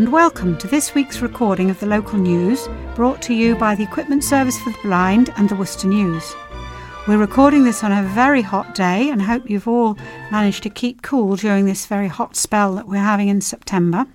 and welcome to this week's recording of the local news brought to you by the Equipment Service for the Blind and the Worcester News. We're recording this on a very hot day and hope you've all managed to keep cool during this very hot spell that we're having in September.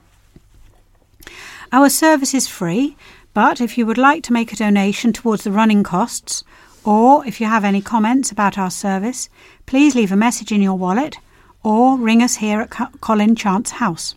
Our service is free, but if you would like to make a donation towards the running costs, or if you have any comments about our service, please leave a message in your wallet or ring us here at Colin Chance House.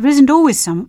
There isn't always some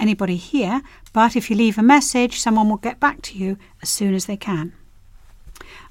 anybody here, but if you leave a message, someone will get back to you as soon as they can.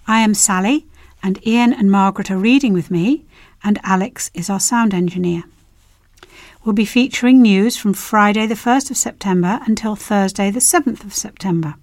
I am Sally, and Ian and Margaret are reading with me, and Alex is our sound engineer. We'll be featuring news from Friday the 1st of September until Thursday the 7th of September.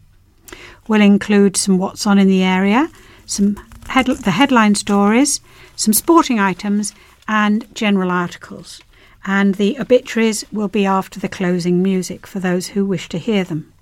We'll include some what's on in the area, some head- the headline stories, some sporting items, and general articles. And the obituaries will be after the closing music for those who wish to hear them.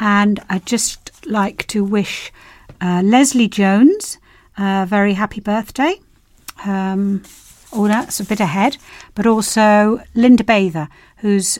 And I'd just like to wish uh, Leslie Jones a very happy birthday. Um, oh, that's a bit ahead, but also Linda Bather, whose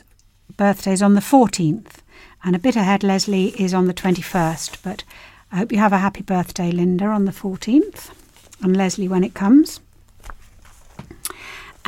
birthday is on the 14th. And a bit ahead, Leslie is on the 21st. But I hope you have a happy birthday, Linda, on the 14th, and Leslie when it comes.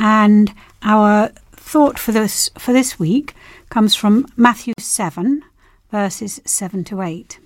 And our thought for this for this week comes from Matthew 7 verses 7 to 8.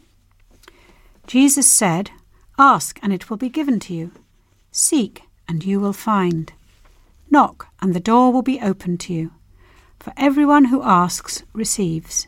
Jesus said, "Ask and it will be given to you. Seek and you will find. Knock and the door will be opened to you. For everyone who asks receives.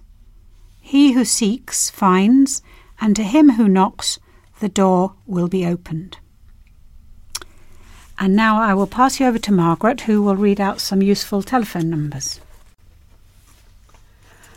He who seeks finds, and to him who knocks the door will be opened." And now I will pass you over to Margaret, who will read out some useful telephone numbers.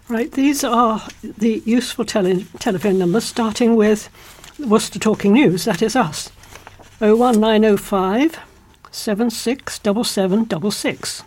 Right, these are the useful tele- telephone numbers, starting with Worcester Talking News, that is us. 01905 767766.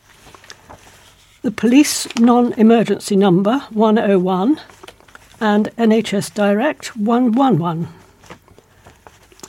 The police non emergency number 101 and NHS Direct 111.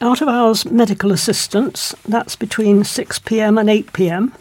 Out of hours medical assistance, that's between 6pm and 8pm,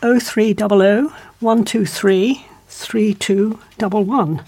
0300 123 3211.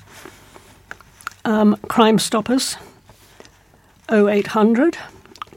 Um, Crime Stoppers, 0800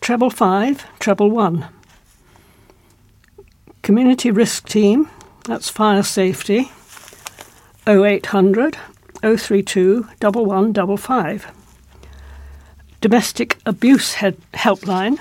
treble five treble one. Community Risk Team, that's Fire Safety, 0800 032 1155 domestic abuse helpline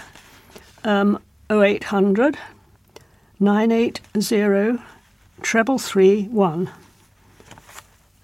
um, 0800 980 treble three one.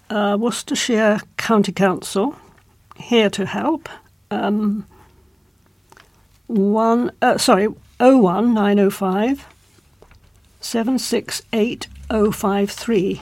Uh, Worcestershire County Council here to help. Um, one uh, sorry 01905 768053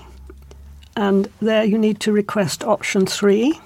and there you need to request option 3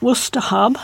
Worcester Hub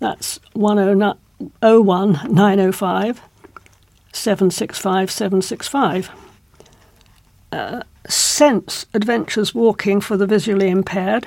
that's 01905 765 765. Uh, Sense Adventures Walking for the Visually Impaired.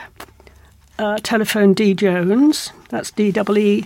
Uh, telephone D Jones, that's D E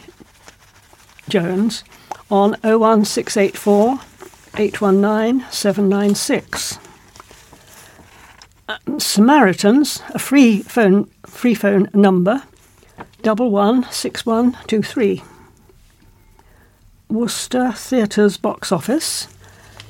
Jones, on 01684 819 796. Uh, Samaritans, a free phone, free phone number double one six one two three. Worcester Theatres box office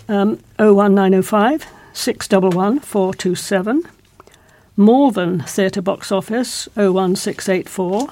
um, 01905 611 427. Malvern Theatre box office 01684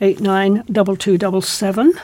892277.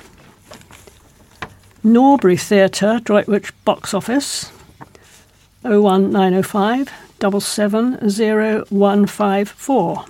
Norbury Theatre Droitwich box office 01905 770154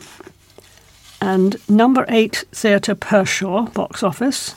and number 8 Theatre Pershore box office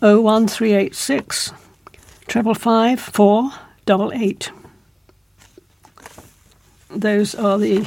01386 treble five four double eight. Those are the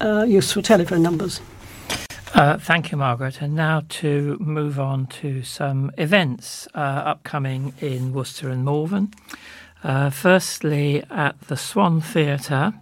uh, useful telephone numbers. Uh, thank you, Margaret. And now to move on to some events uh, upcoming in Worcester and Malvern. Uh, firstly, at the Swan Theatre,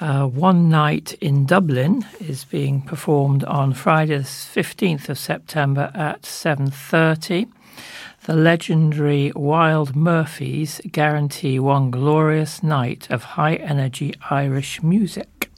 uh, One Night in Dublin is being performed on Friday, the 15th of September at 7.30. the legendary Wild Murphys guarantee one glorious night of high energy Irish music.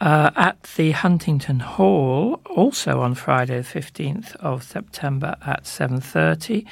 Uh, at the Huntingdon Hall, also on Friday, the 15th of September at 7.30,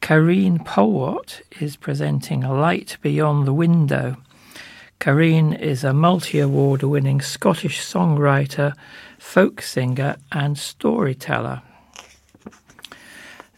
Karine Polwart is presenting A Light Beyond the Window. Karine is a multi-award winning Scottish songwriter, folk singer and storyteller.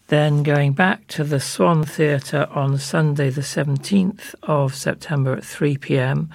Then going back to the Swan Theatre on Sunday, the 17th of September at 3 pm,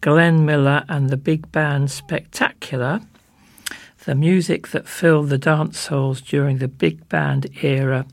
Glenn Miller and the Big Band Spectacular. The music that filled the dance halls during the big band era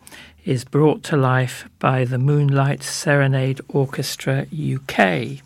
is brought to life by the Moonlight Serenade Orchestra UK.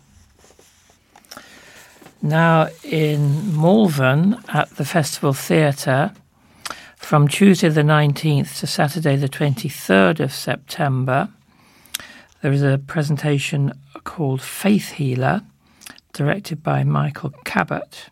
Now in Malvern at the Festival Theatre, from Tuesday the 19th to Saturday the 23rd of September, there is a presentation called Faith Healer, directed by Michael Cabot.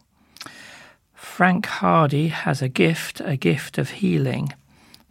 Frank Hardy has a gift, a gift of healing.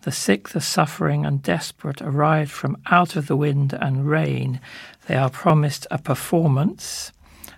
The sick, the suffering, and desperate arrive from out of the wind and rain. They are promised a performance,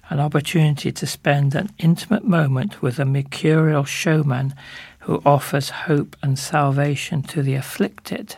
an opportunity to spend an intimate moment with a mercurial showman who offers hope and salvation to the afflicted.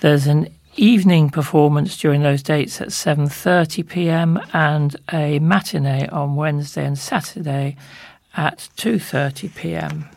There's an evening performance during those dates at 7:30 p.m. and a matinee on Wednesday and Saturday at 2:30 p.m.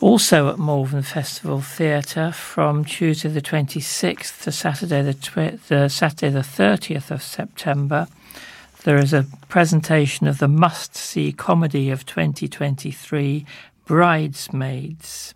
Also at Malvern Festival Theatre from Tuesday the 26th to Saturday the, tw- the Saturday the 30th of September there is a presentation of the must see comedy of 2023, Bridesmaids,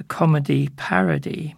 a comedy parody.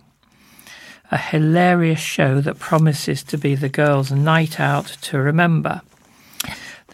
A hilarious show that promises to be the girls' night out to remember.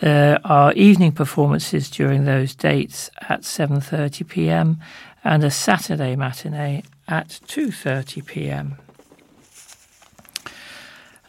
There are evening performances during those dates at 7:30 p.m. and a Saturday matinee at 2:30 p.m.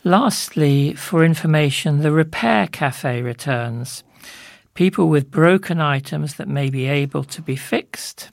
Lastly, for information, the Repair Cafe returns. People with broken items that may be able to be fixed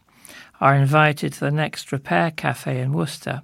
are invited to the next Repair Cafe in Worcester.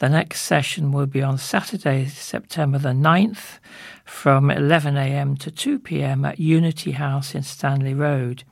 The next session will be on Saturday, September the 9th from 11am to 2pm at Unity House in Stanley Road.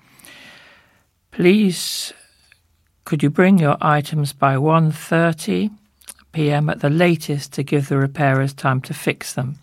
Please could you bring your items by 1:30 pm at the latest to give the repairers time to fix them.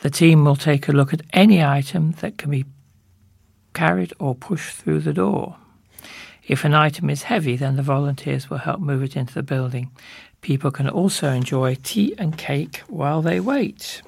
The team will take a look at any item that can be carried or pushed through the door. If an item is heavy, then the volunteers will help move it into the building. People can also enjoy tea and cake while they wait.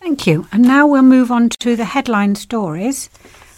Thank you. And now we'll move on to the headline stories,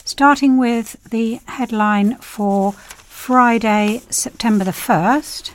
starting with the headline for Friday, September the 1st.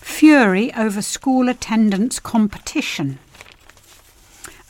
Fury over school attendance competition.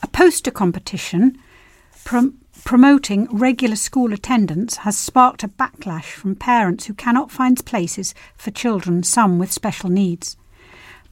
A poster competition prom- promoting regular school attendance has sparked a backlash from parents who cannot find places for children, some with special needs.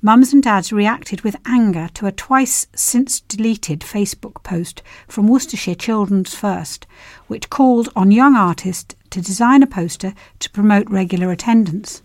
Mums and dads reacted with anger to a twice since deleted Facebook post from Worcestershire Children's First, which called on young artists to design a poster to promote regular attendance.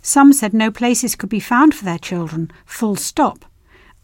Some said no places could be found for their children, full stop,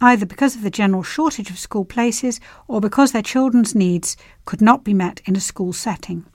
either because of the general shortage of school places or because their children's needs could not be met in a school setting,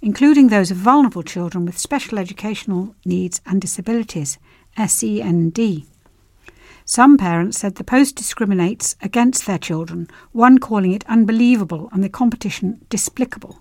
including those of vulnerable children with special educational needs and disabilities, SEND. Some parents said the post discriminates against their children, one calling it unbelievable and the competition despicable.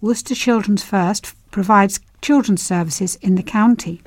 Worcester Children's First provides children's services in the county.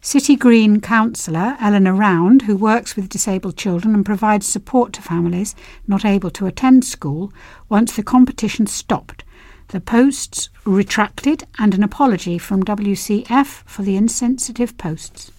City Green councillor Eleanor Round, who works with disabled children and provides support to families not able to attend school, wants the competition stopped. The posts retracted and an apology from WCF for the insensitive posts.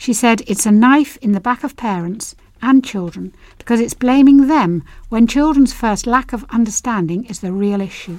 She said it's a knife in the back of parents and children because it's blaming them when children's first lack of understanding is the real issue.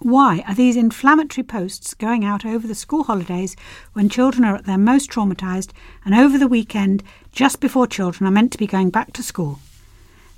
Why are these inflammatory posts going out over the school holidays when children are at their most traumatised and over the weekend just before children are meant to be going back to school?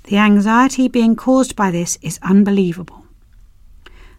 The anxiety being caused by this is unbelievable.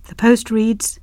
The post reads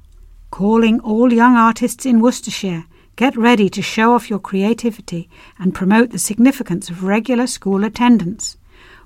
Calling all young artists in Worcestershire, Get ready to show off your creativity and promote the significance of regular school attendance.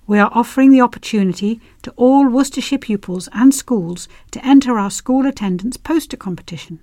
We are offering the opportunity to all Worcestershire pupils and schools to enter our school attendance poster competition.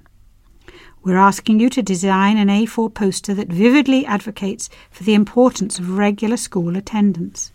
We're asking you to design an A4 poster that vividly advocates for the importance of regular school attendance.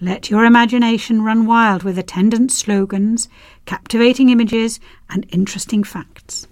Let your imagination run wild with attendance slogans, captivating images, and interesting facts.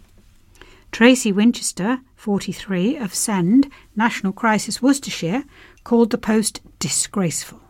Tracy Winchester, 43, of Send, National Crisis Worcestershire, called the post disgraceful.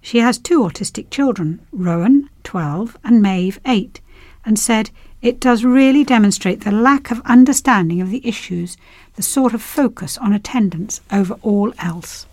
She has two autistic children, Rowan, 12, and Maeve, 8, and said it does really demonstrate the lack of understanding of the issues, the sort of focus on attendance over all else.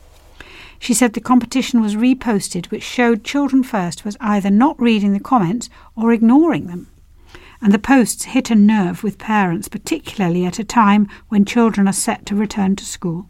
She said the competition was reposted, which showed Children First was either not reading the comments or ignoring them. And the posts hit a nerve with parents, particularly at a time when children are set to return to school.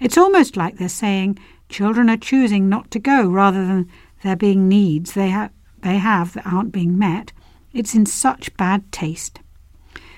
It's almost like they're saying children are choosing not to go rather than there being needs they, ha- they have that aren't being met. It's in such bad taste.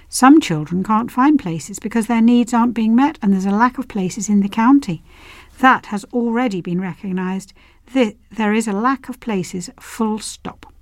Some children can't find places because their needs aren't being met and there's a lack of places in the county. That has already been recognised. There is a lack of places, full stop.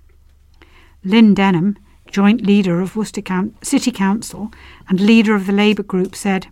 Lynn Denham, joint leader of Worcester City Council and leader of the Labour group, said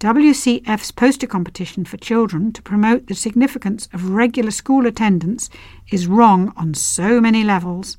WCF's poster competition for children to promote the significance of regular school attendance is wrong on so many levels.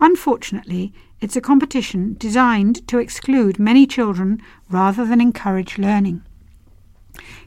Unfortunately, it's a competition designed to exclude many children rather than encourage learning.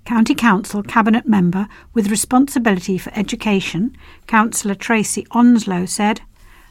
County Council Cabinet member with responsibility for education, Councillor Tracy Onslow, said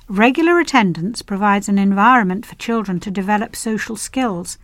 Regular attendance provides an environment for children to develop social skills,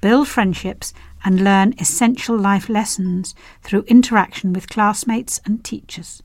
build friendships, and learn essential life lessons through interaction with classmates and teachers.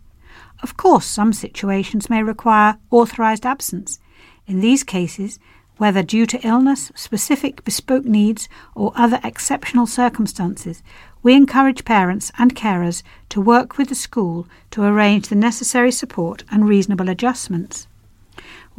Of course, some situations may require authorised absence. In these cases, whether due to illness, specific bespoke needs, or other exceptional circumstances, we encourage parents and carers to work with the school to arrange the necessary support and reasonable adjustments.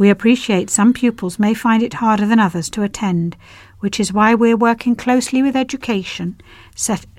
We appreciate some pupils may find it harder than others to attend, which is why we're working closely with education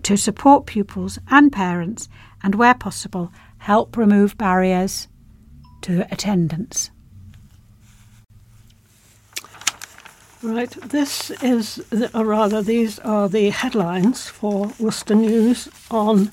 to support pupils and parents and, where possible, help remove barriers to attendance. Right, this is, or rather, these are the headlines for Worcester News on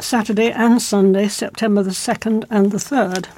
Saturday and Sunday, September the 2nd and the 3rd.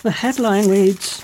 The headline reads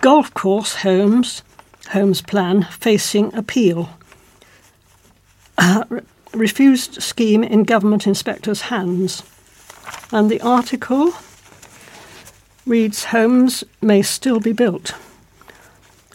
Golf Course Homes, Homes Plan facing appeal. Uh, refused scheme in government inspectors' hands. And the article reads Homes may still be built.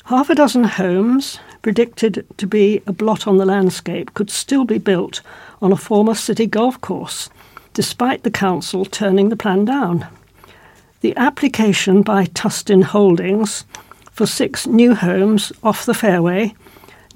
Half a dozen homes, predicted to be a blot on the landscape, could still be built on a former city golf course, despite the council turning the plan down. The application by Tustin Holdings for six new homes off the fairway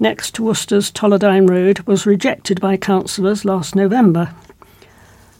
next to Worcester's Tolladine Road was rejected by councillors last November.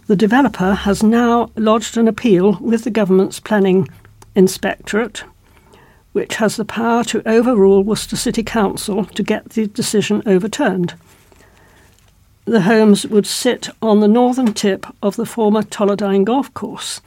The developer has now lodged an appeal with the government's planning inspectorate which has the power to overrule Worcester City Council to get the decision overturned. The homes would sit on the northern tip of the former Tolladine Golf Course,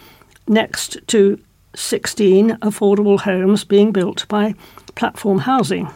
next to 16 affordable homes being built by platform housing.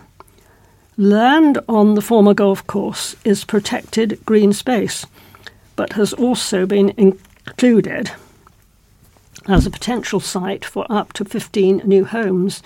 Land on the former golf course is protected green space, but has also been included as a potential site for up to 15 new homes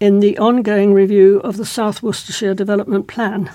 in the ongoing review of the South Worcestershire Development Plan.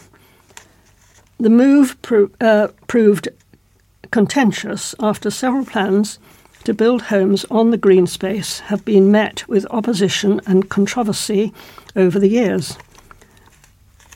The move pro- uh, proved contentious after several plans to build homes on the green space have been met with opposition and controversy over the years.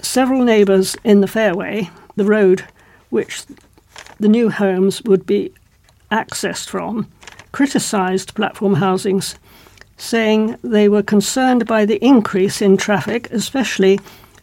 Several neighbours in the fairway, the road which the new homes would be accessed from, criticised platform housing's saying they were concerned by the increase in traffic, especially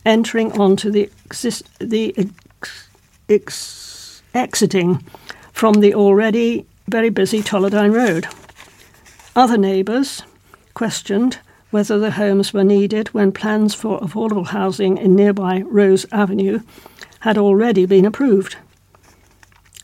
entering onto the, the ex- ex- exiting from the already very busy Tolladine Road. Other neighbours questioned whether the homes were needed when plans for affordable housing in nearby Rose Avenue had already been approved.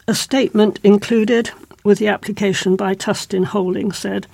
A statement included with the application by Tustin Holdings said,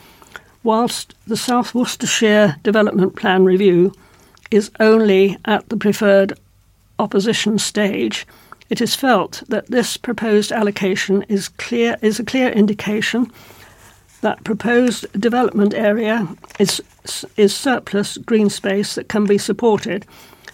whilst the South Worcestershire Development Plan review is only at the preferred opposition stage, it is felt that this proposed allocation is clear is a clear indication that proposed development area is is surplus green space that can be supported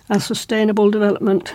as sustainable development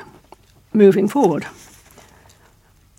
moving forward.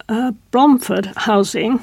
Uh, Bromford Housing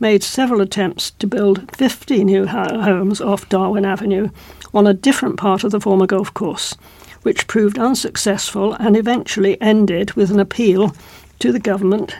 made several attempts to build 50 new homes off Darwin Avenue on a different part of the former golf course, which proved unsuccessful and eventually ended with an appeal to the government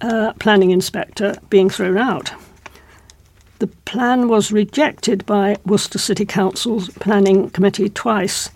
uh, planning inspector being thrown out. The plan was rejected by Worcester City Council's planning committee twice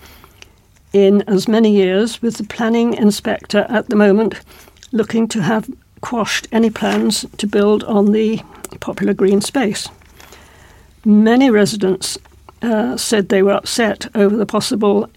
in as many years, with the planning inspector at the moment looking to have quashed any plans to build on the popular green space. Many residents uh, said they were upset over the possible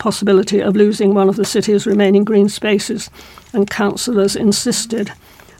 possibility of losing one of the city's remaining green spaces, and councillors insisted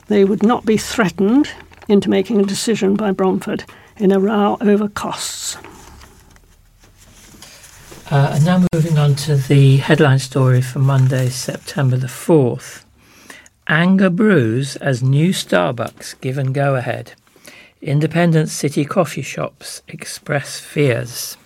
they would not be threatened into making a decision by Bromford in a row over costs. Uh, and now moving on to the headline story for Monday, September the 4th. Anger brews as new Starbucks given go ahead. Independent city coffee shops express fears.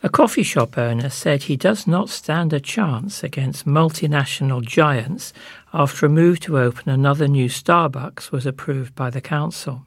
A coffee shop owner said he does not stand a chance against multinational giants after a move to open another new Starbucks was approved by the council.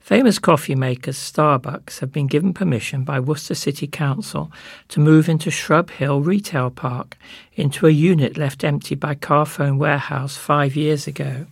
Famous coffee makers Starbucks have been given permission by Worcester City Council to move into Shrub Hill Retail Park, into a unit left empty by Carphone Warehouse five years ago.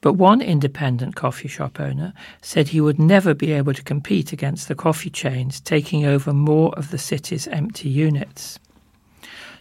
But one independent coffee shop owner said he would never be able to compete against the coffee chains taking over more of the city's empty units.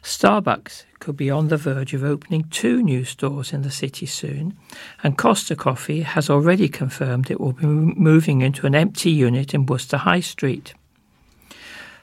Starbucks could be on the verge of opening two new stores in the city soon, and Costa Coffee has already confirmed it will be moving into an empty unit in Worcester High Street.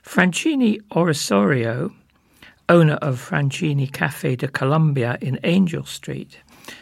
Francini Orisorio, owner of Francini Cafe de Colombia in Angel Street,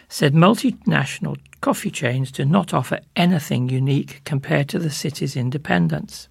said multinational coffee chains do not offer anything unique compared to the city's independence.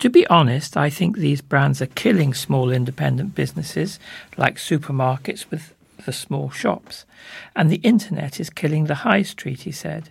To be honest, I think these brands are killing small independent businesses like supermarkets with the small shops, and the internet is killing the high street, he said.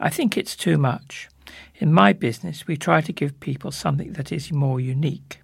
I think it's too much. In my business, we try to give people something that is more unique.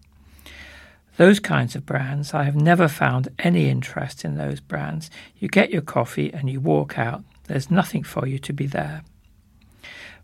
Those kinds of brands, I have never found any interest in those brands. You get your coffee and you walk out. There's nothing for you to be there.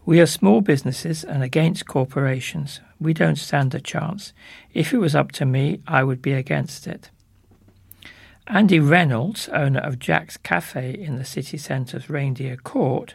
We are small businesses and against corporations. We don't stand a chance. If it was up to me, I would be against it. Andy Reynolds, owner of Jack's Cafe in the city centre's Reindeer Court,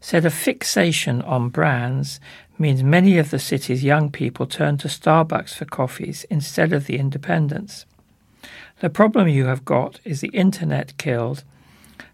said a fixation on brands means many of the city's young people turn to Starbucks for coffees instead of the independents. The problem you have got is the internet killed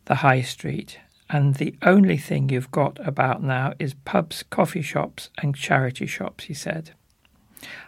the high street and the only thing you've got about now is pubs, coffee shops, and charity shops, he said.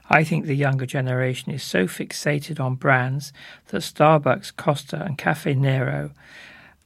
I think the younger generation is so fixated on brands that Starbucks, Costa, and Caffè Nero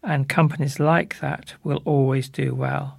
and companies like that will always do well.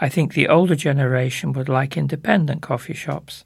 I think the older generation would like independent coffee shops.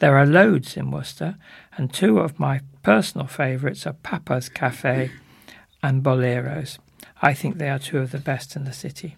There are loads in Worcester, and two of my personal favourites are Papa's Cafe and Boleros. I think they are two of the best in the city.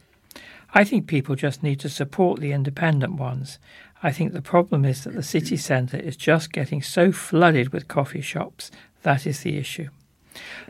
I think people just need to support the independent ones. I think the problem is that the city centre is just getting so flooded with coffee shops. That is the issue.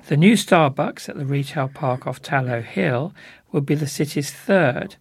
The new Starbucks at the retail park off Tallow Hill will be the city's third,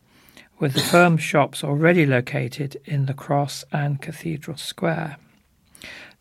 with the firm's shops already located in the Cross and Cathedral Square.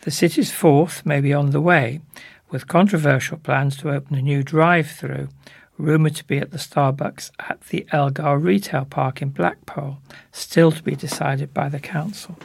The city's fourth may be on the way, with controversial plans to open a new drive through rumoured to be at the Starbucks at the Elgar Retail Park in Blackpole, still to be decided by the council.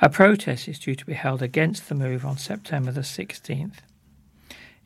A protest is due to be held against the move on September the 16th.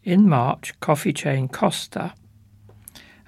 In March, coffee chain Costa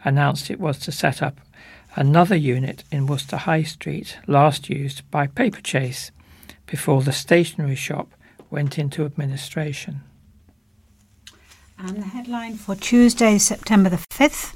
announced it was to set up another unit in Worcester High Street, last used by Paperchase, before the stationery shop went into administration. And the headline for Tuesday, September the 5th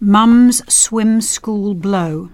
Mum's Swim School Blow.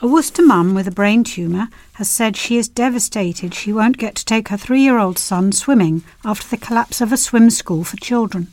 A Worcester mum with a brain tumour has said she is devastated she won't get to take her three year old son swimming after the collapse of a swim school for children.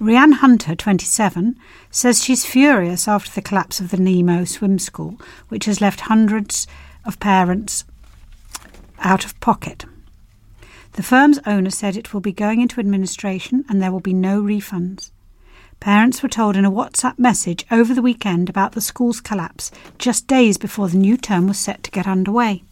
Rianne Hunter, 27, says she's furious after the collapse of the Nemo swim school, which has left hundreds of parents out of pocket. The firm's owner said it will be going into administration and there will be no refunds. Parents were told in a WhatsApp message over the weekend about the school's collapse just days before the new term was set to get underway.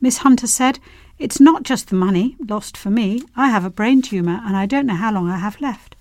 Miss Hunter said, It's not just the money lost for me. I have a brain tumour and I don't know how long I have left.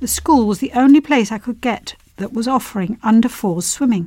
The school was the only place I could get that was offering under fours swimming.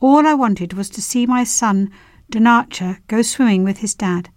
All I wanted was to see my son, Donacha, go swimming with his dad.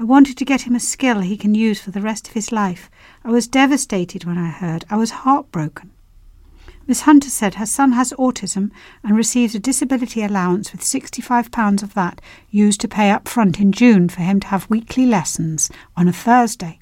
I wanted to get him a skill he can use for the rest of his life. I was devastated when I heard. I was heartbroken. Miss Hunter said her son has autism and receives a disability allowance with £65 of that used to pay up front in June for him to have weekly lessons on a Thursday.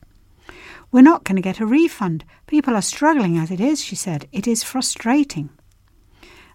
We're not going to get a refund. People are struggling as it is, she said. It is frustrating.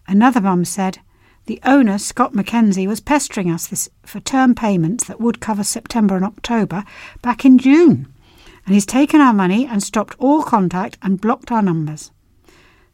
Another mum said, the owner, Scott Mackenzie, was pestering us this, for term payments that would cover September and October back in June, and he's taken our money and stopped all contact and blocked our numbers.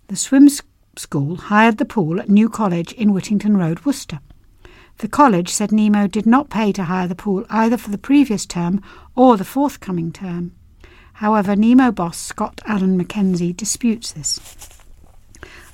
The swim school hired the pool at New College in Whittington Road, Worcester. The college said Nemo did not pay to hire the pool either for the previous term or the forthcoming term. However, Nemo boss Scott Allen Mackenzie disputes this.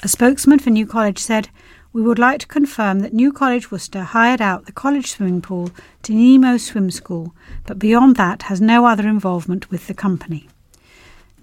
A spokesman for New College said, we would like to confirm that New College Worcester hired out the college swimming pool to Nemo Swim School, but beyond that has no other involvement with the company.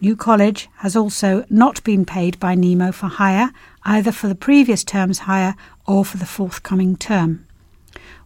New College has also not been paid by Nemo for hire, either for the previous term's hire or for the forthcoming term.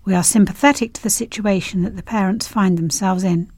We are sympathetic to the situation that the parents find themselves in.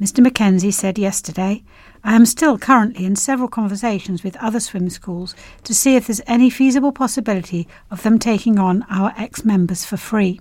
Mr. Mackenzie said yesterday I am still currently in several conversations with other swim schools to see if there's any feasible possibility of them taking on our ex members for free.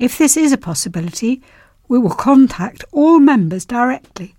If this is a possibility, we will contact all members directly.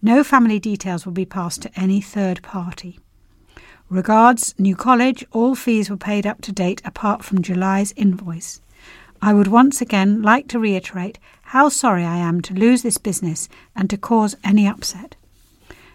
No family details will be passed to any third party. Regards, New College, all fees were paid up to date apart from July's invoice. I would once again like to reiterate how sorry I am to lose this business and to cause any upset.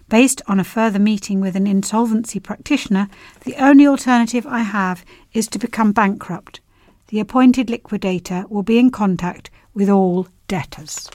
Based on a further meeting with an insolvency practitioner, the only alternative I have is to become bankrupt. The appointed liquidator will be in contact with all debtors.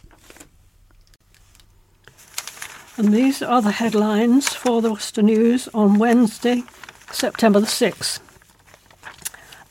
And these are the headlines for the Worcester News on Wednesday, September the 6th.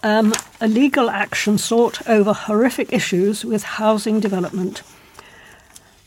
Um, a legal action sought over horrific issues with housing development.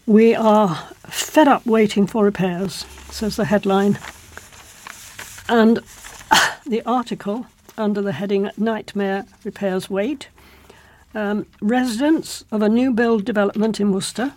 We are fed up waiting for repairs says the headline. And the article under the heading Nightmare Repairs Wait um, residents of a new build development in Worcester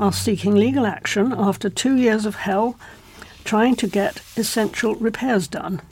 are seeking legal action after two years of hell trying to get essential repairs done.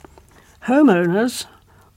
Homeowners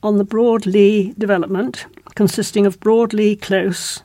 on the Broadlea development, consisting of Broadlea Close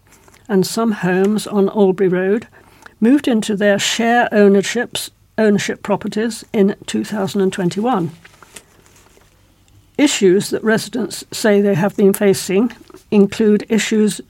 and some homes on Albury Road, moved into their share ownerships ownership properties in 2021. Issues that residents say they have been facing include issues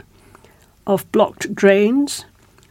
of blocked drains,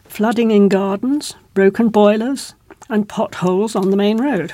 flooding in gardens, broken boilers, and potholes on the main road.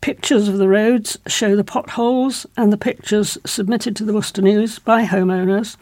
Pictures of the roads show the potholes, and the pictures submitted to the Worcester News by homeowners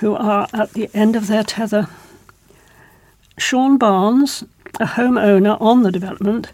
who are at the end of their tether. Sean Barnes, a homeowner on the development,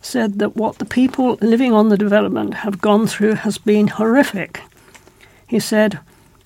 said that what the people living on the development have gone through has been horrific. He said,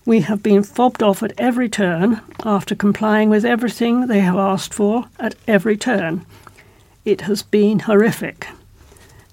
We have been fobbed off at every turn after complying with everything they have asked for at every turn. It has been horrific.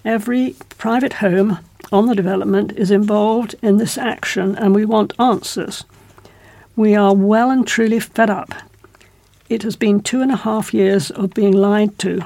Every private home on the development is involved in this action and we want answers. We are well and truly fed up it has been two and a half years of being lied to.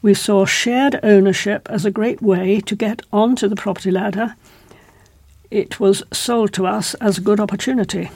We saw shared ownership as a great way to get onto the property ladder. It was sold to us as a good opportunity.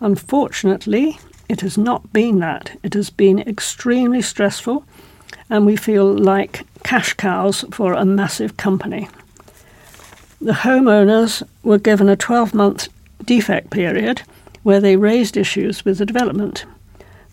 Unfortunately, it has not been that. It has been extremely stressful, and we feel like cash cows for a massive company. The homeowners were given a 12 month defect period where they raised issues with the development.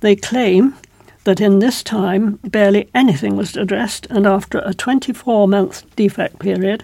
They claim that in this time barely anything was addressed, and after a 24 month defect period,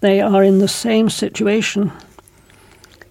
they are in the same situation.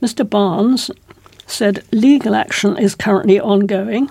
Mr. Barnes said legal action is currently ongoing,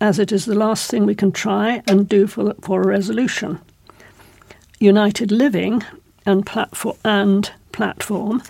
as it is the last thing we can try and do for, for a resolution. United Living and, platform, and Platform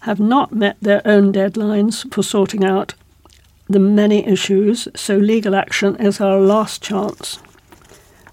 have not met their own deadlines for sorting out the many issues, so legal action is our last chance.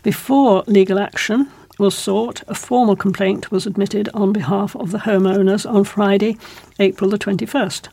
Before legal action was sought, a formal complaint was admitted on behalf of the homeowners on Friday, April the 21st.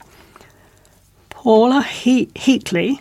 Paula he- Heatley,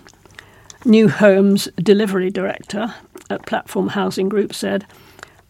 New Homes Delivery Director at Platform Housing Group, said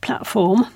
Platform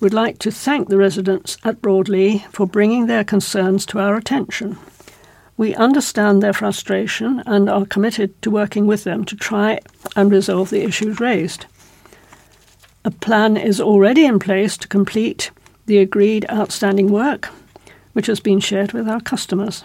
would like to thank the residents at Broadlea for bringing their concerns to our attention. We understand their frustration and are committed to working with them to try and resolve the issues raised. A plan is already in place to complete the agreed outstanding work, which has been shared with our customers.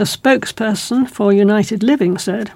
A spokesperson for United Living said,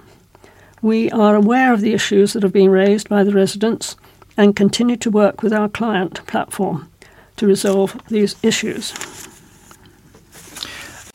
We are aware of the issues that have been raised by the residents and continue to work with our client platform to resolve these issues.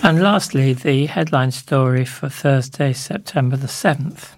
And lastly, the headline story for Thursday, September the 7th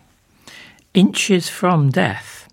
Inches from death.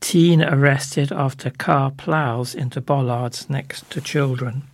Teen arrested after car ploughs into bollards next to children.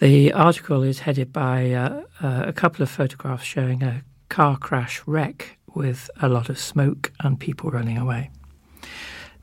The article is headed by uh, uh, a couple of photographs showing a car crash wreck with a lot of smoke and people running away.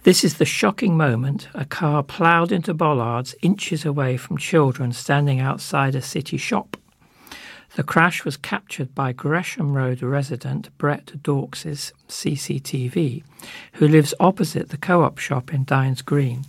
This is the shocking moment a car ploughed into bollards inches away from children standing outside a city shop. The crash was captured by Gresham Road resident Brett Dawkes' CCTV, who lives opposite the co op shop in Dines Green.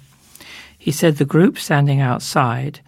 He said the group standing outside,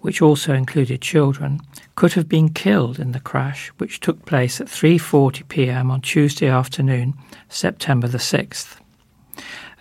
which also included children, could have been killed in the crash, which took place at 3:40 p.m. on Tuesday afternoon, September the 6th.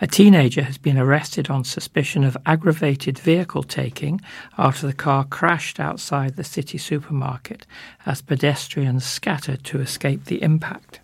A teenager has been arrested on suspicion of aggravated vehicle taking after the car crashed outside the city supermarket as pedestrians scattered to escape the impact.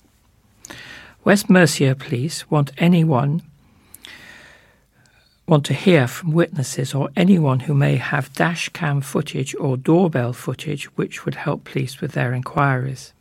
West Mercia police want anyone want to hear from witnesses or anyone who may have dash cam footage or doorbell footage which would help police with their inquiries.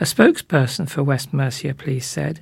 A spokesperson for West Mercia Police said,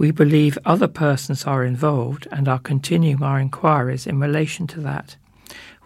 we believe other persons are involved and are continuing our inquiries in relation to that.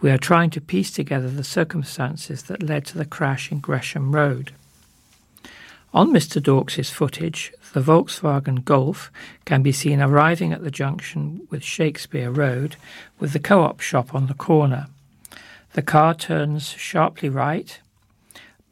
We are trying to piece together the circumstances that led to the crash in Gresham Road. On Mr. Dawkes' footage, the Volkswagen Golf can be seen arriving at the junction with Shakespeare Road with the co op shop on the corner. The car turns sharply right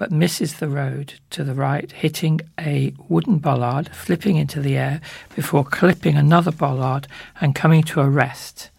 but misses the road to the right, hitting a wooden bollard, flipping into the air before clipping another bollard and coming to a rest,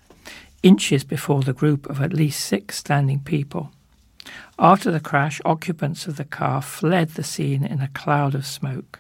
inches before the group of at least six standing people. After the crash, occupants of the car fled the scene in a cloud of smoke.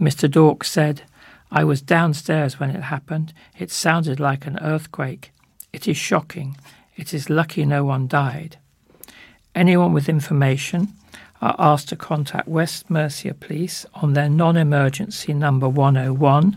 Mr. Dork said, I was downstairs when it happened. It sounded like an earthquake. It is shocking. It is lucky no one died. Anyone with information are asked to contact West Mercia Police on their non emergency number 101,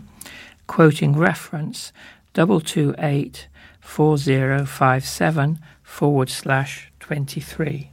quoting reference 228 4057 forward slash 23.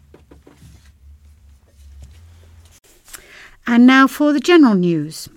And now for the general news.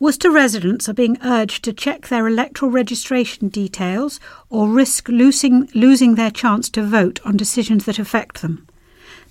Worcester residents are being urged to check their electoral registration details or risk losing, losing their chance to vote on decisions that affect them.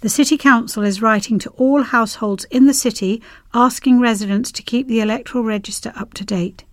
The City Council is writing to all households in the city asking residents to keep the electoral register up to date.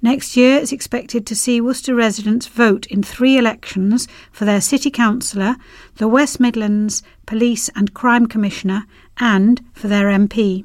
Next year is expected to see Worcester residents vote in three elections for their City Councillor, the West Midlands Police and Crime Commissioner, and for their MP.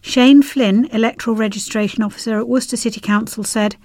Shane Flynn, Electoral Registration Officer at Worcester City Council, said,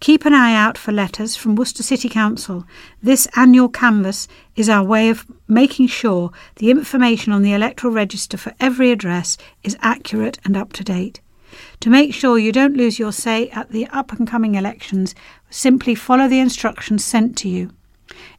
Keep an eye out for letters from Worcester City Council. This annual canvass is our way of making sure the information on the electoral register for every address is accurate and up to date. To make sure you don't lose your say at the up and coming elections, simply follow the instructions sent to you.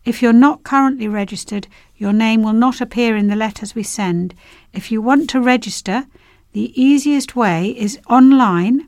If you're not currently registered, your name will not appear in the letters we send. If you want to register, the easiest way is online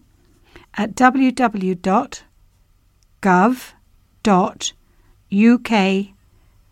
at www.gov.uk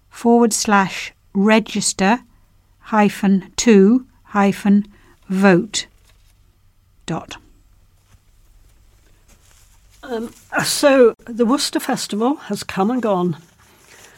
forward slash register hyphen two hyphen vote dot. Um, so the Worcester Festival has come and gone.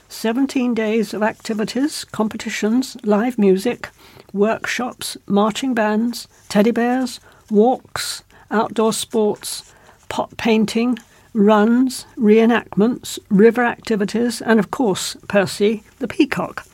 17 days of activities, competitions, live music, workshops, marching bands, teddy bears, walks, outdoor sports, pot painting, runs, reenactments, river activities, and of course, Percy the Peacock.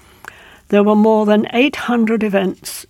There were more than 800 events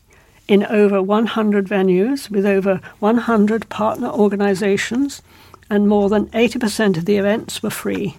in over 100 venues with over 100 partner organisations, and more than 80% of the events were free.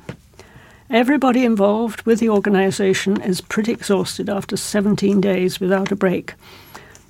Everybody involved with the organisation is pretty exhausted after 17 days without a break.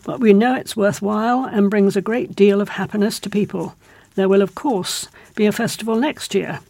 But we know it's worthwhile and brings a great deal of happiness to people. There will, of course, be a festival next year,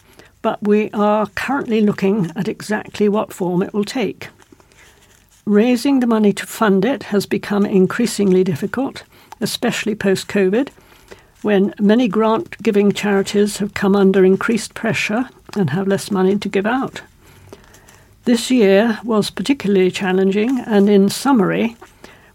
but we are currently looking at exactly what form it will take. Raising the money to fund it has become increasingly difficult, especially post COVID, when many grant giving charities have come under increased pressure and have less money to give out. This year was particularly challenging, and in summary,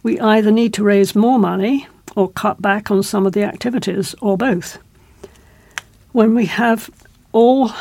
we either need to raise more money or cut back on some of the activities, or both. When we have all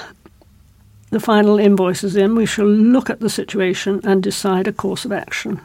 the final invoices in, we shall look at the situation and decide a course of action.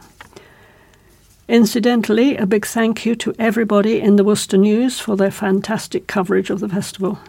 Incidentally, a big thank you to everybody in the Worcester News for their fantastic coverage of the festival.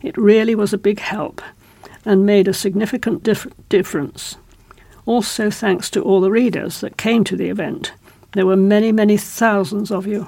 It really was a big help and made a significant dif- difference. Also, thanks to all the readers that came to the event. There were many, many thousands of you.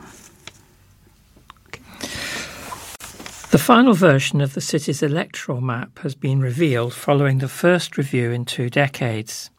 The final version of the city's electoral map has been revealed following the first review in two decades.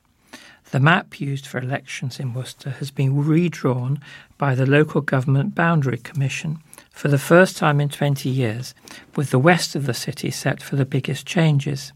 The map used for elections in Worcester has been redrawn by the Local Government Boundary Commission for the first time in 20 years, with the west of the city set for the biggest changes.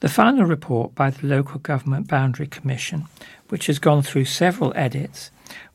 The final report by the Local Government Boundary Commission, which has gone through several edits,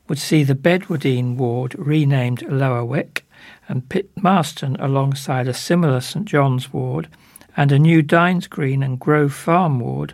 would see the Bedwardine ward renamed Lower Wick and Pitmaston alongside a similar St John's ward and a new Dines Green and Grove Farm ward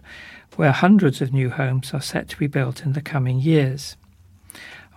where hundreds of new homes are set to be built in the coming years.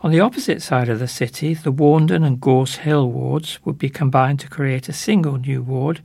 On the opposite side of the city, the Warndon and Gorse Hill wards would be combined to create a single new ward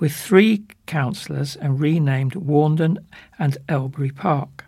with three councillors and renamed Warndon and Elbury Park.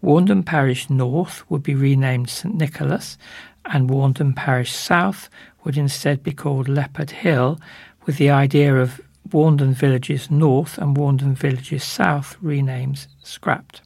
Warndon Parish North would be renamed St Nicholas, and Warndon Parish South would instead be called Leopard Hill, with the idea of Warndon Villages North and Warndon Villages South renames scrapped.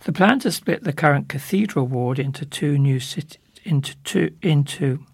The plan to split the current Cathedral ward into two new city, into two into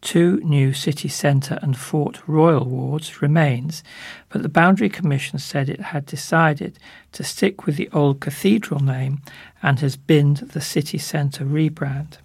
two new city centre and Fort Royal wards remains, but the Boundary Commission said it had decided to stick with the old cathedral name and has binned the city centre rebrand.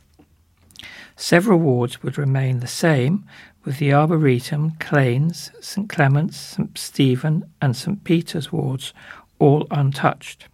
Several wards would remain the same, with the Arboretum, Claines, St Clement's, St Stephen, and St Peter's wards all untouched.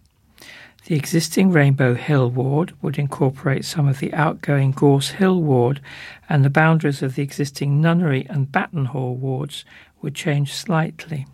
The existing Rainbow Hill ward would incorporate some of the outgoing Gorse Hill ward, and the boundaries of the existing Nunnery and Battenhall wards would change slightly.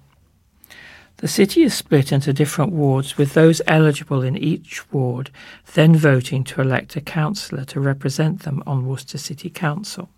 The city is split into different wards, with those eligible in each ward then voting to elect a councillor to represent them on Worcester City Council.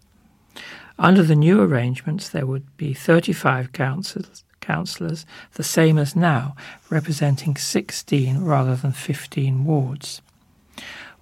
Under the new arrangements, there would be 35 councillors, the same as now, representing 16 rather than 15 wards.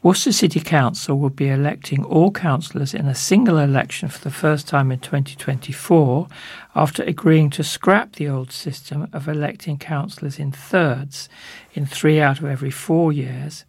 Worcester City Council will be electing all councillors in a single election for the first time in 2024 after agreeing to scrap the old system of electing councillors in thirds in three out of every four years.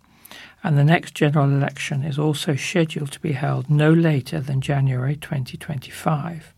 And the next general election is also scheduled to be held no later than January 2025.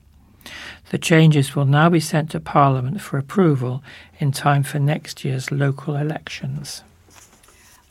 The changes will now be sent to Parliament for approval in time for next year's local elections.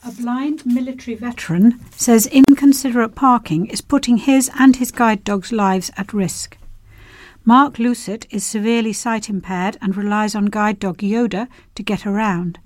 A blind military veteran says inconsiderate parking is putting his and his guide dog's lives at risk. Mark Lucet is severely sight impaired and relies on guide dog Yoda to get around.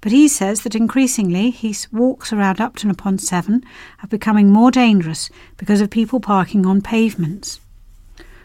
But he says that increasingly his walks around Upton upon Severn are becoming more dangerous because of people parking on pavements.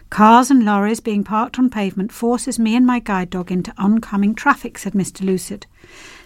Cars and lorries being parked on pavement forces me and my guide dog into oncoming traffic, said Mr. Lucet.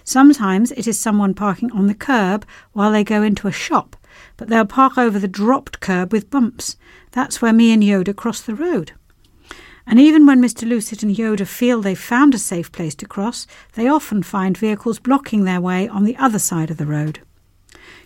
Sometimes it is someone parking on the curb while they go into a shop, but they'll park over the dropped curb with bumps. That's where me and Yoda cross the road. And even when Mr. Lucet and Yoda feel they've found a safe place to cross, they often find vehicles blocking their way on the other side of the road.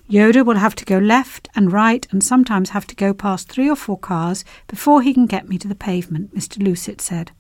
Yoda will have to go left and right and sometimes have to go past three or four cars before he can get me to the pavement, Mr. Lucet said.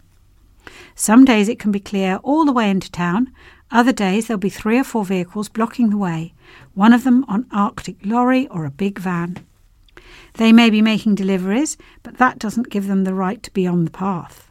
Some days it can be clear all the way into town, other days there'll be three or four vehicles blocking the way, one of them an Arctic lorry or a big van. They may be making deliveries, but that doesn't give them the right to be on the path.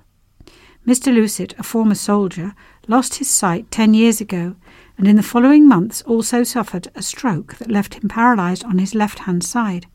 Mr. Lucet, a former soldier, lost his sight ten years ago and in the following months also suffered a stroke that left him paralysed on his left hand side.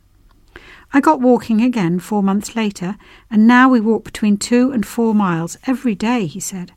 I got walking again four months later, and now we walk between two and four miles every day, he said,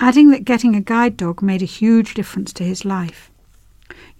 adding that getting a guide dog made a huge difference to his life.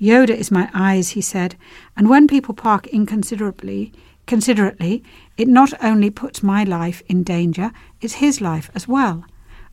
Yoda is my eyes, he said, and when people park inconsiderately, considerately, it not only puts my life in danger, it's his life as well.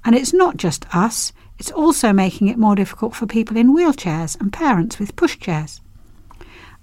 And it's not just us, it's also making it more difficult for people in wheelchairs and parents with pushchairs.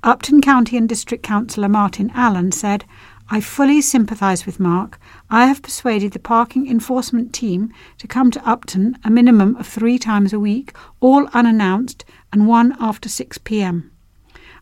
Upton County and District Councillor Martin Allen said, I fully sympathise with Mark. I have persuaded the parking enforcement team to come to Upton a minimum of three times a week, all unannounced, and one after 6 pm.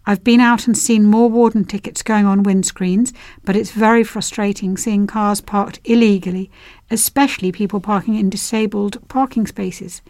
I've been out and seen more warden tickets going on windscreens, but it's very frustrating seeing cars parked illegally, especially people parking in disabled parking spaces.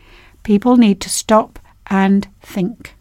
People need to stop and think.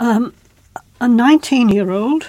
Um, a 19 year old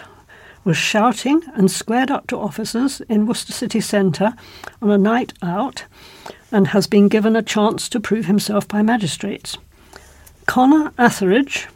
was shouting and squared up to officers in Worcester City Centre on a night out and has been given a chance to prove himself by magistrates. Connor Atheridge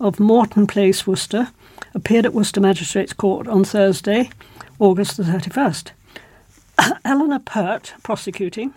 of Morton Place, Worcester, appeared at Worcester Magistrates Court on Thursday, August the 31st. Eleanor Pert, prosecuting,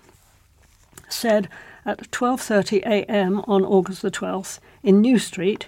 said at 12:30 a.m. on August the 12th in New Street,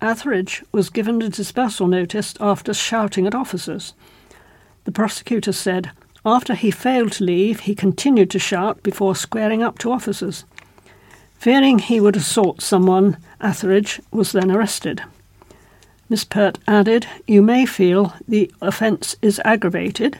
Atheridge was given a dispersal notice after shouting at officers. The prosecutor said after he failed to leave, he continued to shout before squaring up to officers. Fearing he would assault someone, Atheridge was then arrested. Miss Pert added, You may feel the offence is aggravated,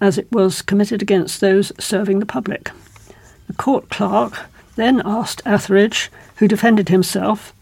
as it was committed against those serving the public. The court clerk then asked Atheridge, who defended himself,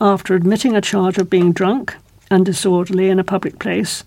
after admitting a charge of being drunk and disorderly in a public place,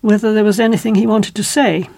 whether there was anything he wanted to say.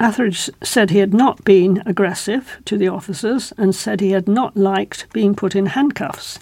Atheridge said he had not been aggressive to the officers and said he had not liked being put in handcuffs.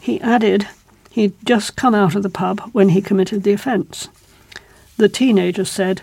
He added he'd just come out of the pub when he committed the offence. The teenager said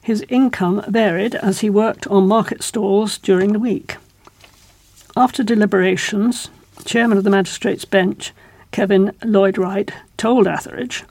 his income varied as he worked on market stalls during the week. After deliberations, Chairman of the Magistrates' Bench, Kevin Lloyd Wright, told Atheridge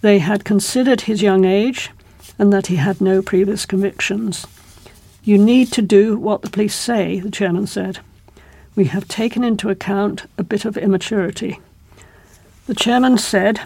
they had considered his young age and that he had no previous convictions. You need to do what the police say, the chairman said. We have taken into account a bit of immaturity. The chairman said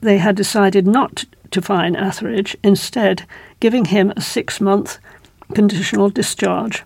they had decided not to fine Atheridge, instead, giving him a six month conditional discharge.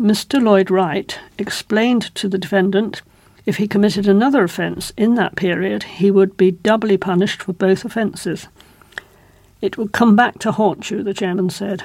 Mr. Lloyd Wright explained to the defendant if he committed another offence in that period, he would be doubly punished for both offences. It will come back to haunt you, the chairman said.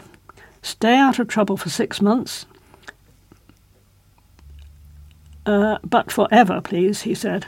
Stay out of trouble for six months. Uh, but forever, please, he said.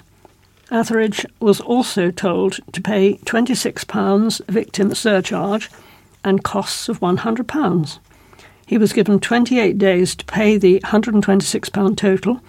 Atheridge was also told to pay £26 victim surcharge and costs of £100. He was given 28 days to pay the £126 total,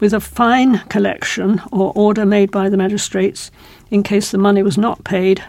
with a fine collection or order made by the magistrates in case the money was not paid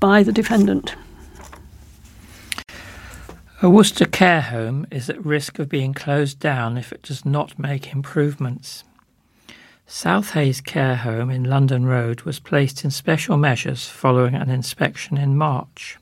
by the defendant. A Worcester care home is at risk of being closed down if it does not make improvements. South Hayes Care Home in London Road was placed in special measures following an inspection in March.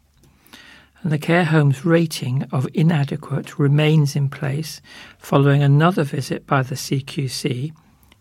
And the care home's rating of inadequate remains in place following another visit by the CQC,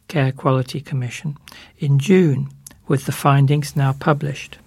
Care Quality Commission, in June, with the findings now published.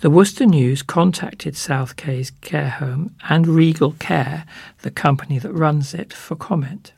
The Worcester News contacted South Quays Care Home and Regal Care, the company that runs it, for comment.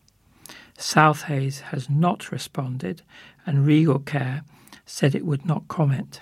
South Quays has not responded, and Regal Care said it would not comment.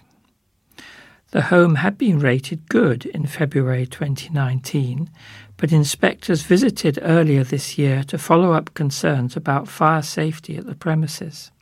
The home had been rated good in February 2019, but inspectors visited earlier this year to follow up concerns about fire safety at the premises.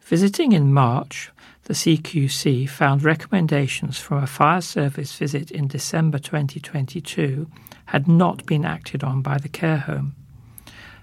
Visiting in March, the CQC found recommendations from a fire service visit in December 2022 had not been acted on by the care home.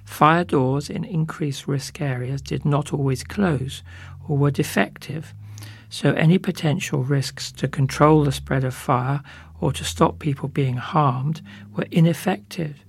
Fire doors in increased risk areas did not always close or were defective so any potential risks to control the spread of fire or to stop people being harmed were ineffective,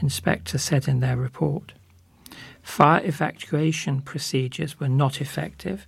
inspectors said in their report. Fire evacuation procedures were not effective,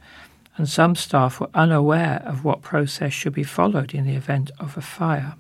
and some staff were unaware of what process should be followed in the event of a fire.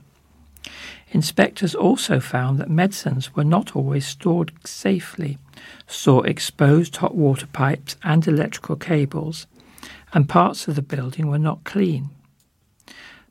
Inspectors also found that medicines were not always stored safely, saw exposed hot water pipes and electrical cables, and parts of the building were not clean.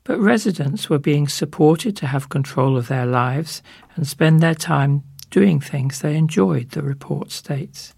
But residents were being supported to have control of their lives and spend their time doing things they enjoyed, the report states.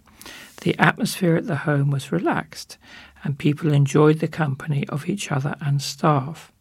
The atmosphere at the home was relaxed, and people enjoyed the company of each other and staff.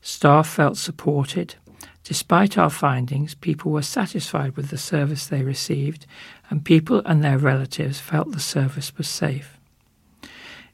Staff felt supported. Despite our findings, people were satisfied with the service they received, and people and their relatives felt the service was safe.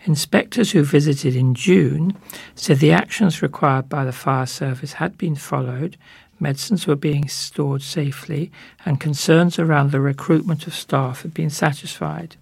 Inspectors who visited in June said the actions required by the fire service had been followed, medicines were being stored safely, and concerns around the recruitment of staff had been satisfied.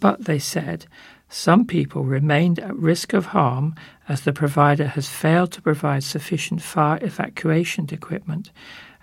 But, they said, some people remained at risk of harm as the provider has failed to provide sufficient fire evacuation equipment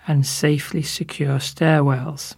and safely secure stairwells.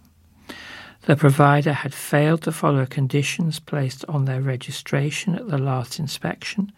The provider had failed to follow conditions placed on their registration at the last inspection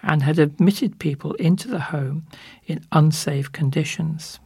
and had admitted people into the home in unsafe conditions.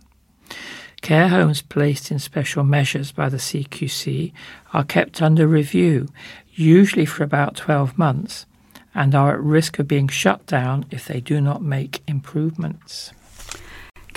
Care homes placed in special measures by the CQC are kept under review, usually for about 12 months, and are at risk of being shut down if they do not make improvements.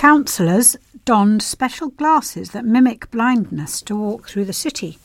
Councillors donned special glasses that mimic blindness to walk through the city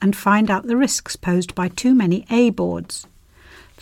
and find out the risks posed by too many A boards.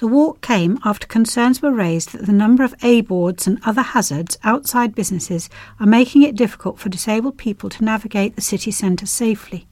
The walk came after concerns were raised that the number of A boards and other hazards outside businesses are making it difficult for disabled people to navigate the city centre safely.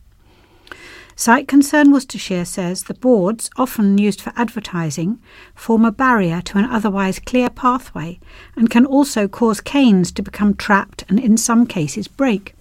Sight Concern Worcestershire says the boards, often used for advertising, form a barrier to an otherwise clear pathway and can also cause canes to become trapped and, in some cases, break.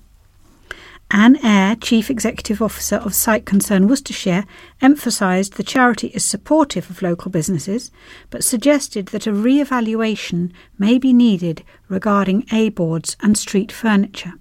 Anne Eyre, Chief Executive Officer of Sight Concern Worcestershire, emphasised the charity is supportive of local businesses, but suggested that a re evaluation may be needed regarding A boards and street furniture.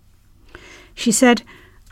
She said,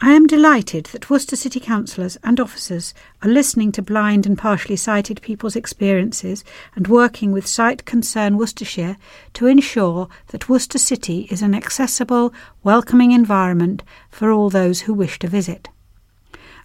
I am delighted that Worcester City councillors and officers are listening to blind and partially sighted people's experiences and working with Sight Concern Worcestershire to ensure that Worcester City is an accessible, welcoming environment for all those who wish to visit.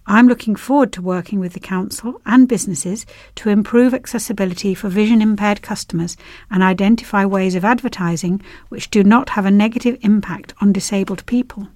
I'm looking forward to working with the Council and businesses to improve accessibility for vision impaired customers and identify ways of advertising which do not have a negative impact on disabled people.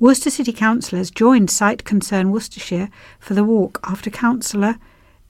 Worcester City councillors joined Sight Concern Worcestershire for the walk after councillor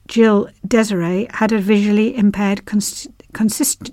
Jill Desayrah had a visually impaired consist-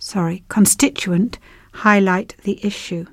sorry, constituent highlight the issue.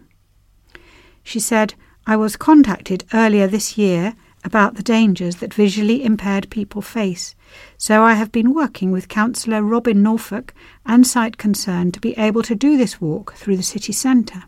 She said, I was contacted earlier this year about the dangers that visually impaired people face, so I have been working with Councillor Robin Norfolk and Sight Concern to be able to do this walk through the city centre.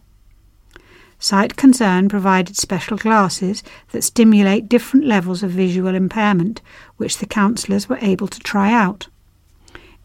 Sight Concern provided special glasses that stimulate different levels of visual impairment, which the councillors were able to try out.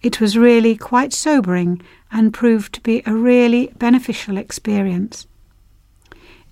It was really quite sobering and proved to be a really beneficial experience.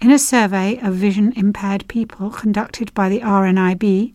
In a survey of vision impaired people conducted by the RNIB,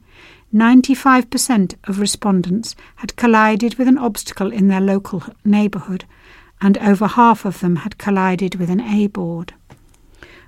95% of respondents had collided with an obstacle in their local neighbourhood, and over half of them had collided with an A board.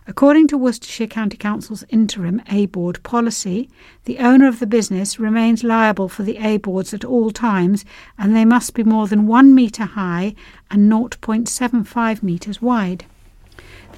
According to Worcestershire County Council's interim A board policy, the owner of the business remains liable for the A boards at all times and they must be more than one metre high and 0.75 metres wide.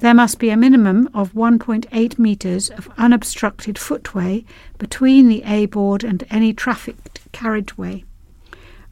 There must be a minimum of 1.8 metres of unobstructed footway between the A board and any trafficked carriageway.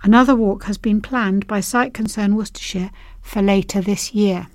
Another walk has been planned by Sight Concern Worcestershire for later this year.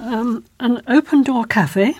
Um, an open door cafe,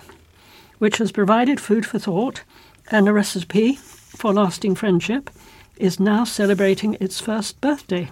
which has provided food for thought and a recipe for lasting friendship, is now celebrating its first birthday.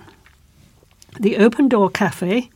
The Open Door Cafe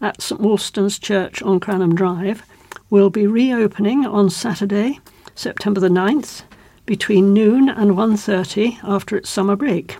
at St Wulstan's Church on Cranham Drive will be reopening on Saturday, September the 9th, between noon and 1.30 after its summer break.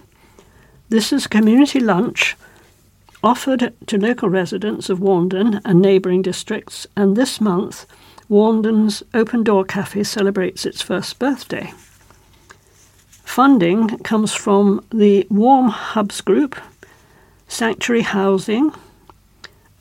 This is community lunch offered to local residents of Warndon and neighbouring districts, and this month, Warndon's Open Door Cafe celebrates its first birthday. Funding comes from the Warm Hubs Group, Sanctuary Housing,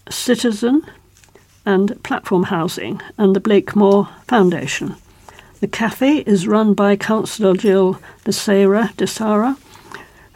Citizen, and Platform Housing, and the Blakemore Foundation. The cafe is run by Councillor Jill Desayrah, Desayrah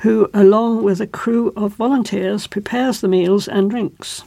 who, along with a crew of volunteers, prepares the meals and drinks.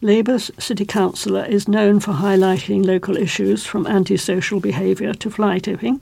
Labour's city councillor is known for highlighting local issues from antisocial behaviour to fly tipping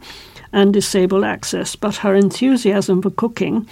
and disabled access, but her enthusiasm for cooking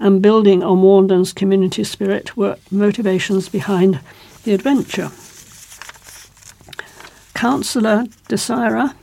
and building on Warndon's community spirit were motivations behind the adventure. Councillor Desayrah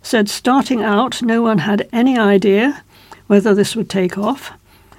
said starting out, no one had any idea whether this would take off.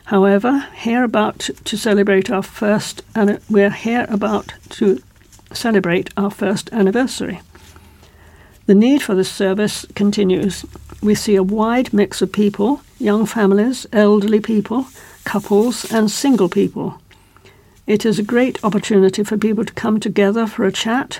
However, here about to celebrate our first, we're here about to celebrate our first anniversary. The need for this service continues. We see a wide mix of people young families, elderly people, couples, and single people. It is a great opportunity for people to come together for a chat,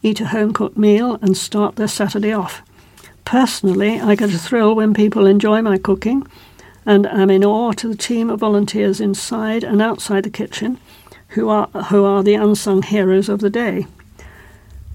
eat a home cooked meal, and start their Saturday off. Personally, I get a thrill when people enjoy my cooking and am in awe to the team of volunteers inside and outside the kitchen who are, who are the unsung heroes of the day.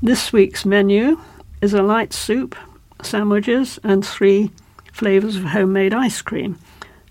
This week's menu is a light soup, sandwiches, and three flavours of homemade ice cream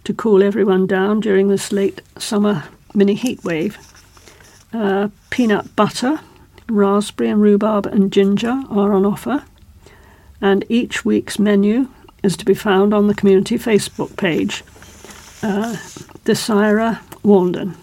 to cool everyone down during this late summer mini heat wave. Uh, peanut butter, raspberry and rhubarb and ginger are on offer, and each week's menu is to be found on the community Facebook page uh, Desayrah Warndon.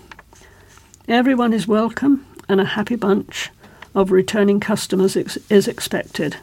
Everyone is welcome and a happy bunch of returning customers ex- is expected,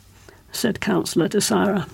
said Councillor Desayrah.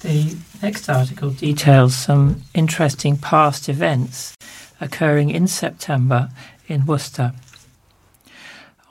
The next article details some interesting past events occurring in September in Worcester.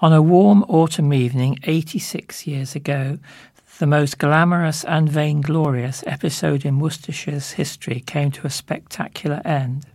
On a warm autumn evening 86 years ago, the most glamorous and vainglorious episode in Worcestershire's history came to a spectacular end.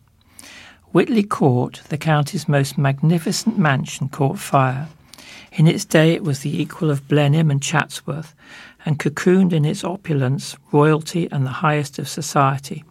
Witley Court, the county's most magnificent mansion, caught fire. In its day, it was the equal of Blenheim and Chatsworth, and cocooned in its opulence, royalty and the highest of society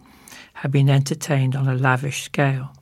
had been entertained on a lavish scale.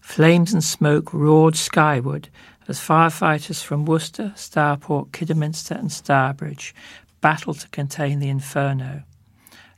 Flames and smoke roared skyward as firefighters from Worcester, Stourport, Kidderminster, and Stourbridge battle to contain the inferno.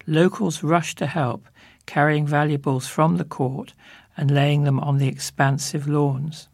Locals rushed to help, carrying valuables from the court and laying them on the expansive lawns.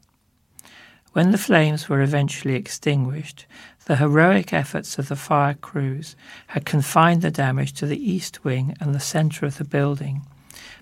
When the flames were eventually extinguished, the heroic efforts of the fire crews had confined the damage to the east wing and the centre of the building.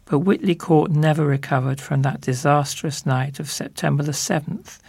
But Witley Court never recovered from that disastrous night of September the 7th,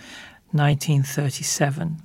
1937.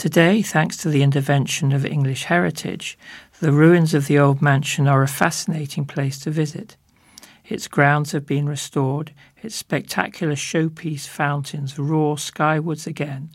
Today, thanks to the intervention of English Heritage, the ruins of the old mansion are a fascinating place to visit. Its grounds have been restored, its spectacular showpiece fountains roar skywards again,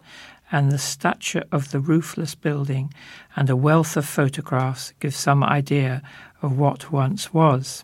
and the stature of the roofless building and a wealth of photographs give some idea of what once was.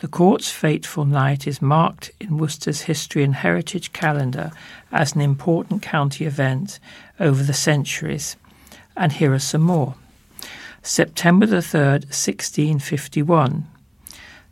The court's fateful night is marked in Worcester's history and heritage calendar as an important county event over the centuries, and here are some more. September the 3rd, 1651.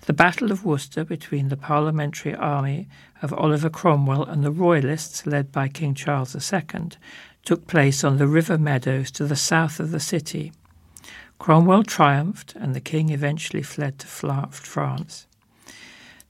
The Battle of Worcester between the Parliamentary Army of Oliver Cromwell and the Royalists, led by King Charles II, took place on the river meadows to the south of the city. Cromwell triumphed, and the king eventually fled to France.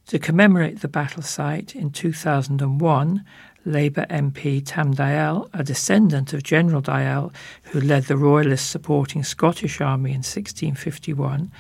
To commemorate the battle site in 2001, Labour MP Tam Dalyell, a descendant of General Dalyell, who led the Royalist supporting Scottish army in 1651,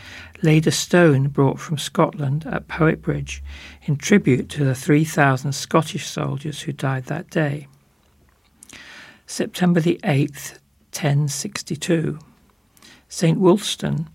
laid a stone brought from Scotland at Powick Bridge in tribute to the 3,000 Scottish soldiers who died that day. September the 8th, 1062. St. Wulstan,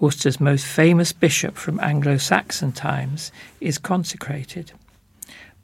Worcester's most famous bishop from Anglo Saxon times, is consecrated.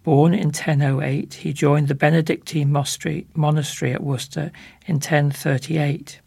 Born in 1008, he joined the Benedictine monastery at Worcester in 1038.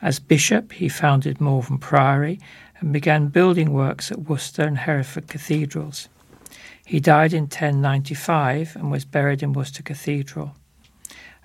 As bishop, he founded Malvern Priory and began building works at Worcester and Hereford cathedrals. He died in 1095 and was buried in Worcester Cathedral.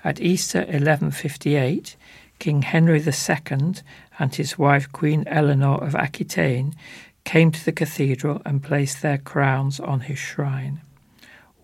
At Easter 1158, King Henry II and his wife Queen Eleanor of Aquitaine came to the cathedral and placed their crowns on his shrine.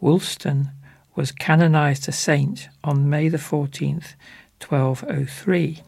Wulstan was canonized a saint on May the 14th, 1203.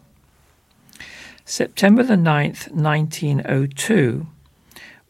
September the 9th, 1902,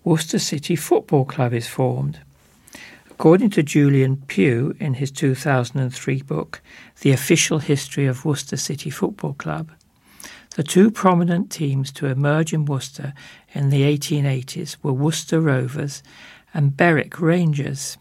Worcester City Football Club is formed. According to Julian Pugh in his 2003 book, The Official History of Worcester City Football Club, the two prominent teams to emerge in Worcester in the 1880s were Worcester Rovers and Berwick Rangers.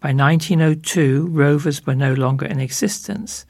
By 1902, Rovers were no longer in existence,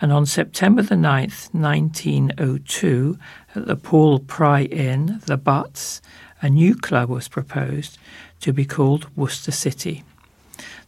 and on September the 9th, 1902, at the Paul Pry Inn, the Butts, a new club was proposed to be called Worcester City.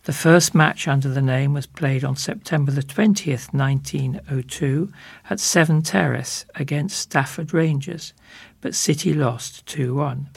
The first match under the name was played on September the 20th, 1902, at Severn Terrace against Stafford Rangers, but City lost 2 1.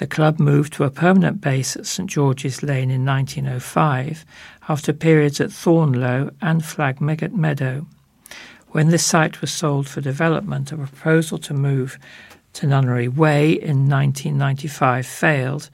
The club moved to a permanent base at St George's Lane in 1905 after periods at Thorneloe and Flag Meadow. When this site was sold for development, a proposal to move to Nunnery Way in 1995 failed,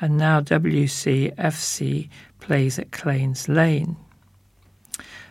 and now WCFC plays at Claines Lane.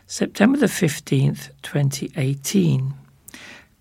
September the 15th, 2018.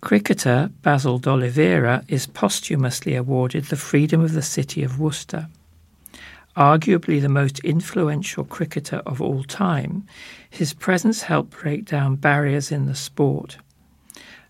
Cricketer Basil d'Oliveira is posthumously awarded the Freedom of the City of Worcester. Arguably the most influential cricketer of all time, his presence helped break down barriers in the sport.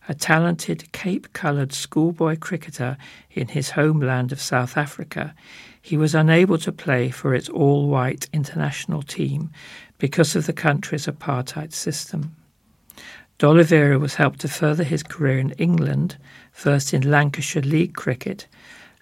A talented Cape coloured schoolboy cricketer in his homeland of South Africa, he was unable to play for its all white international team because of the country's apartheid system. D'Oliveira was helped to further his career in England, first in Lancashire League cricket,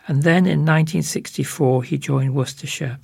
and then in 1964 he joined Worcestershire.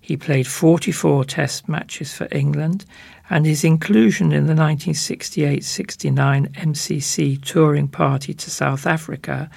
He played 44 Test matches for England, and his inclusion in the 1968 69 MCC touring party to South Africa,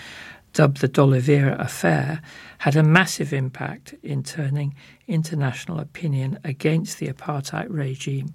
dubbed the D'Oliveira Affair, had a massive impact in turning international opinion against the apartheid regime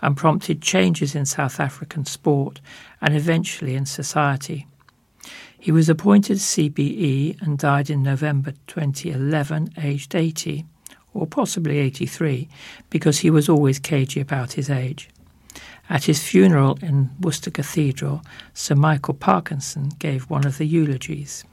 and prompted changes in South African sport and eventually in society. He was appointed CBE and died in November 2011, aged 80, or possibly 83, because he was always cagey about his age. At his funeral in Worcester Cathedral, Sir Michael Parkinson gave one of the eulogies.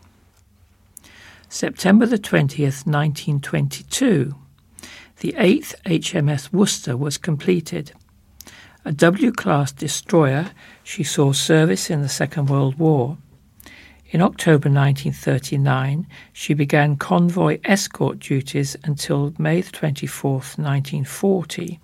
September the 20th, 1922, the 8th HMS Worcester was completed. A W class destroyer, she saw service in the Second World War. In October 1939, she began convoy escort duties until May 24, 1940,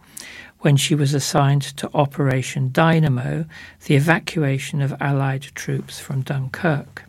when she was assigned to Operation Dynamo, the evacuation of Allied troops from Dunkirk.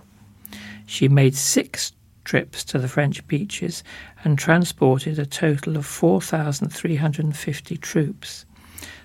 She made six trips to the French beaches and transported a total of 4,350 troops,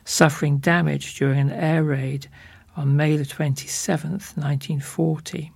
suffering damage during an air raid on May the 27th, 1940.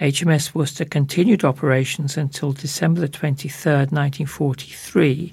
HMS Worcester continued operations until December the 23rd, 1943,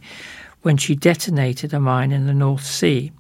when she detonated a mine in the North Sea.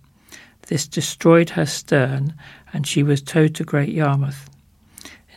This destroyed her stern and she was towed to Great Yarmouth.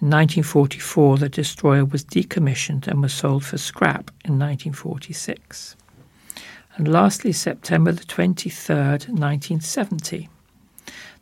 In 1944, the destroyer was decommissioned and was sold for scrap in 1946. And lastly, September the 23rd, 1970.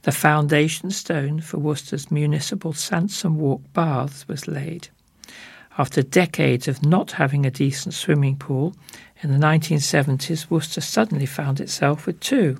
The foundation stone for Worcester's municipal Sansome Walk baths was laid. After decades of not having a decent swimming pool, in the 1970s Worcester suddenly found itself with two.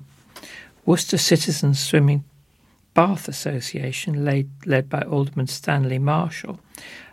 Worcester Citizens Swimming Bath Association, led, led by Alderman Stanley Marshall,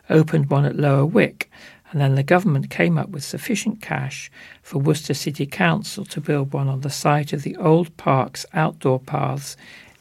opened one at Lower Wick, and then the government came up with sufficient cash for Worcester City Council to build one on the site of the old park's outdoor paths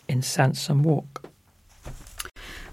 in Sansome Walk.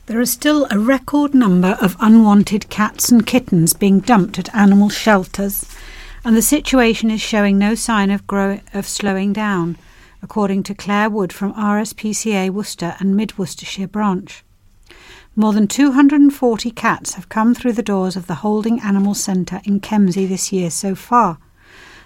There is still a record number of unwanted cats and kittens being dumped at animal shelters, and the situation is showing no sign of, grow- of slowing down according to Claire Wood from RSPCA Worcester and Mid Worcestershire branch. More than 240 cats have come through the doors of the Holding Animal Centre in Kempsey this year so far.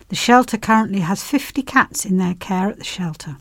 The shelter currently has 50 cats in their care at the shelter.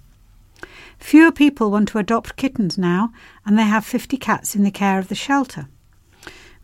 Fewer people want to adopt kittens now, and they have 50 cats in the care of the shelter.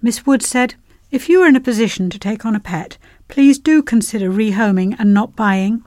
Miss Wood said, If you are in a position to take on a pet, please do consider rehoming and not buying.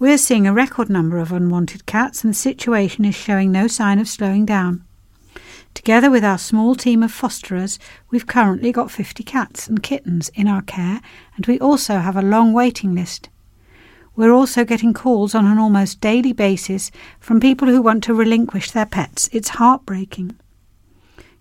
We're seeing a record number of unwanted cats, and the situation is showing no sign of slowing down. Together with our small team of fosterers, we've currently got 50 cats and kittens in our care, and we also have a long waiting list. We're also getting calls on an almost daily basis from people who want to relinquish their pets. It's heartbreaking.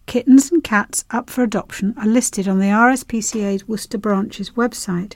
Kittens and cats up for adoption are listed on the RSPCA's Worcester branch's website.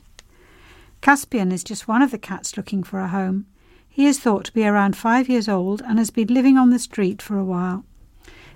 Caspian is just one of the cats looking for a home. He is thought to be around five years old and has been living on the street for a while.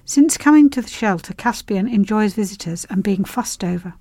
Since coming to the shelter, Caspian enjoys visitors and being fussed over.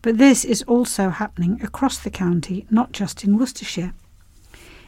But this is also happening across the county, not just in Worcestershire.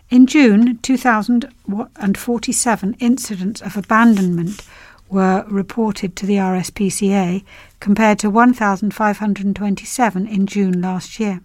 In June, 2,047 incidents of abandonment were reported to the RSPCA compared to 1,527 in June last year.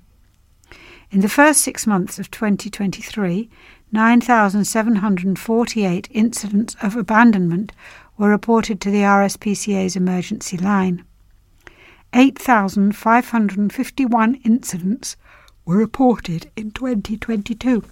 In the first six months of 2023, 9,748 incidents of abandonment were reported to the RSPCA's emergency line. 8,551 incidents were reported in 2022.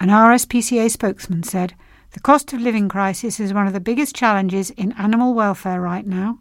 An RSPCA spokesman said, The cost of living crisis is one of the biggest challenges in animal welfare right now.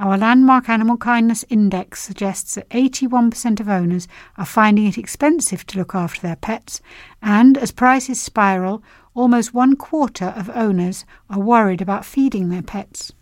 Our landmark animal kindness index suggests that 81% of owners are finding it expensive to look after their pets, and as prices spiral, almost one quarter of owners are worried about feeding their pets.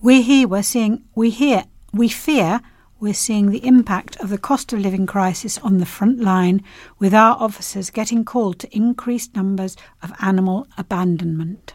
We here we're seeing we hear we fear we're seeing the impact of the cost of living crisis on the front line, with our officers getting called to increased numbers of animal abandonment.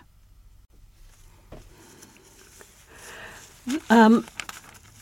Um,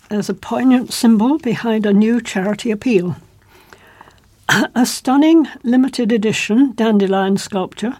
as a poignant symbol behind a new charity appeal. A stunning limited edition dandelion sculpture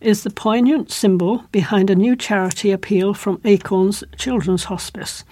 is the poignant symbol behind a new charity appeal from Acorns Children's Hospice.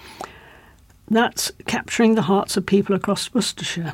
That's capturing the hearts of people across Worcestershire.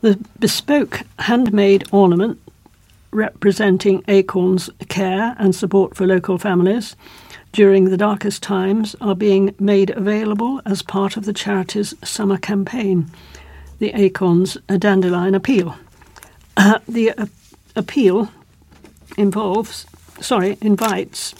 The bespoke handmade ornament representing Acorns' care and support for local families during the darkest times are being made available as part of the charity's summer campaign, the Acorns Dandelion Appeal. Uh, the uh, appeal involves, sorry, invites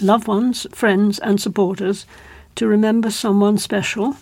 loved ones, friends, and supporters to remember someone special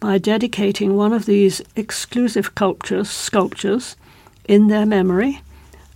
by dedicating one of these exclusive sculptures, sculptures in their memory,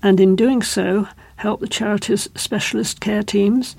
and in doing so, help the charity's specialist care teams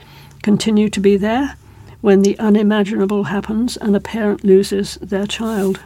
continue to be there when the unimaginable happens and a parent loses their child.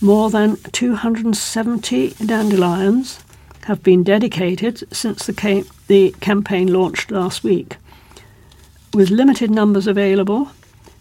More than 270 dandelions have been dedicated since the, the campaign launched last week. With limited numbers available,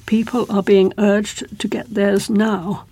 people are being urged to get theirs now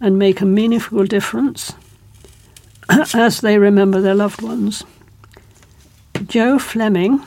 and make a meaningful difference as they remember their loved ones. Joe Fleming,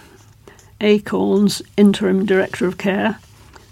Acorn's interim director of care,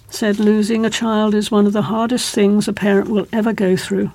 said losing a child is one of the hardest things a parent will ever go through.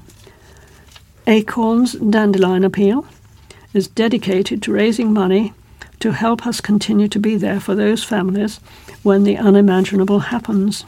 Acorn's Dandelion Appeal is dedicated to raising money to help us continue to be there for those families when the unimaginable happens.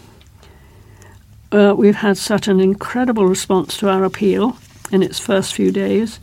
uh, we've had such an incredible response to our appeal in its first few days,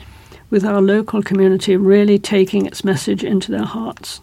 with our local community really taking its message into their hearts.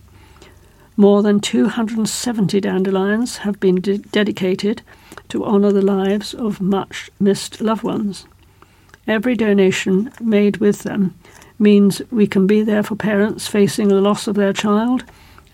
More than 270 dandelions have been de- dedicated to honour the lives of much missed loved ones. Every donation made with them means we can be there for parents facing the loss of their child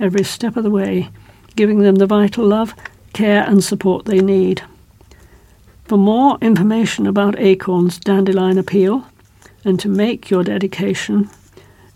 every step of the way, giving them the vital love, care, and support they need. For more information about Acorn's Dandelion Appeal and to make your dedication,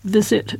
visit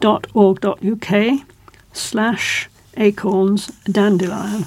www.acorns.org.uk slash acorns dandelion.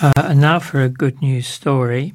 Uh, and now for a good news story.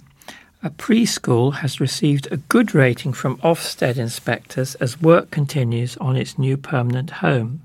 A preschool has received a good rating from Ofsted inspectors as work continues on its new permanent home.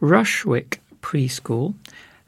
Rushwick Preschool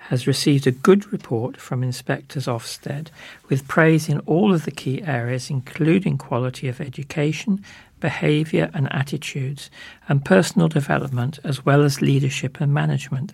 has received a good report from inspectors Ofsted with praise in all of the key areas including quality of education, behaviour and attitudes, and personal development as well as leadership and management.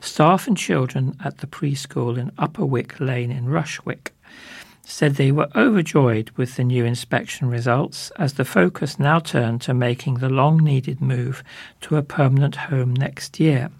Staff and children at the preschool in Upper Wick Lane in Rushwick said they were overjoyed with the new inspection results as the focus now turned to making the long needed move to a permanent home next year.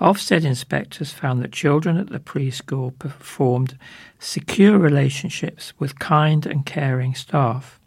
Ofsted inspectors found that children at the preschool performed secure relationships with kind and caring staff.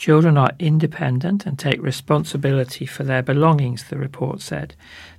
Children are independent and take responsibility for their belongings, the report said.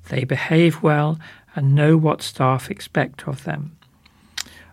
They behave well and know what staff expect of them.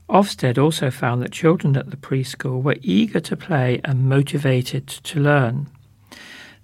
Ofsted also found that children at the preschool were eager to play and motivated to learn.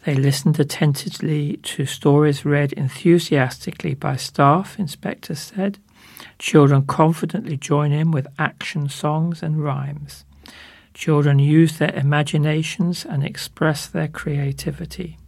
They listened attentively to stories read enthusiastically by staff, inspectors said. Children confidently join in with action songs and rhymes. Children use their imaginations and express their creativity.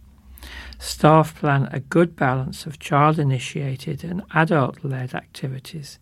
Staff plan a good balance of child initiated and adult led activities.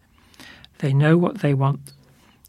They know what they want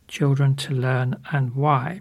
children to learn and why.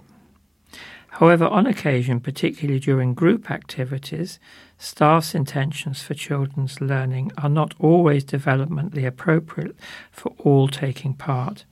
However, on occasion, particularly during group activities, staff's intentions for children's learning are not always developmentally appropriate for all taking part.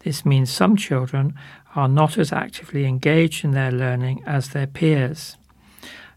This means some children are not as actively engaged in their learning as their peers.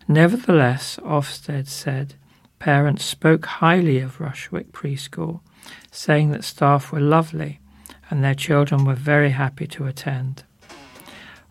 Nevertheless, Ofsted said, parents spoke highly of Rushwick Preschool, saying that staff were lovely and their children were very happy to attend.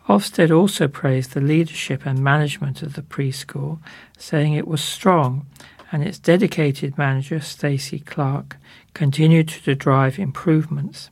Ofsted also praised the leadership and management of the preschool, saying it was strong and its dedicated manager, Stacey Clark, continued to drive improvements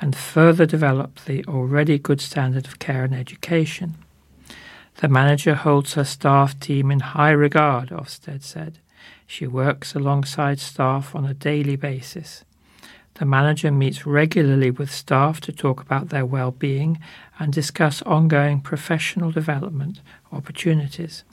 and further develop the already good standard of care and education. The manager holds her staff team in high regard, Ofsted said. She works alongside staff on a daily basis. The manager meets regularly with staff to talk about their well being and discuss ongoing professional development opportunities.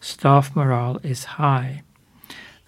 Staff morale is high.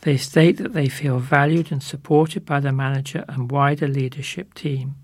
They state that they feel valued and supported by the manager and wider leadership team.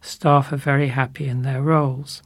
Staff are very happy in their roles.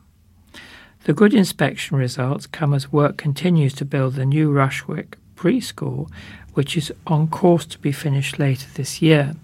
The good inspection results come as work continues to build the new Rushwick preschool, which is on course to be finished later this year.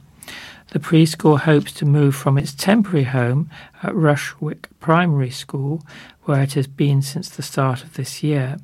The preschool hopes to move from its temporary home at Rushwick Primary School, where it has been since the start of this year,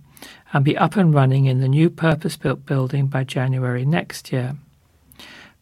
and be up and running in the new purpose built building by January next year.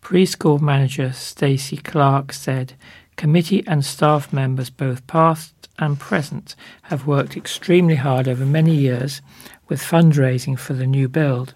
Preschool manager Stacey Clark said Committee and staff members, both past and present, have worked extremely hard over many years with fundraising for the new build.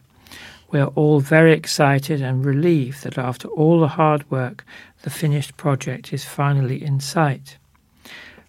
We are all very excited and relieved that after all the hard work, the finished project is finally in sight.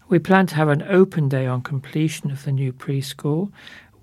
We plan to have an open day on completion of the new preschool,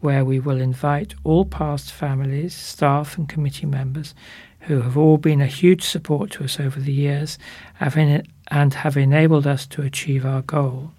where we will invite all past families, staff, and committee members who have all been a huge support to us over the years and have enabled us to achieve our goal.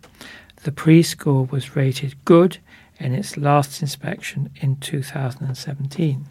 The preschool was rated good in its last inspection in 2017.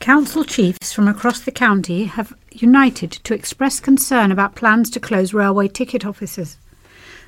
Council chiefs from across the county have united to express concern about plans to close railway ticket offices.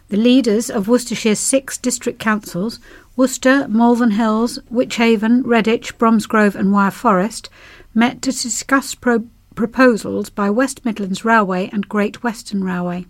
The leaders of Worcestershire's six district councils, Worcester, Malvern Hills, Wychavon, Redditch, Bromsgrove, and Wyre Forest, met to discuss pro- proposals by West Midlands Railway and Great Western Railway.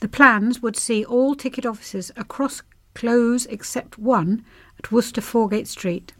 The plans would see all ticket offices across close except one at Worcester Foregate Street.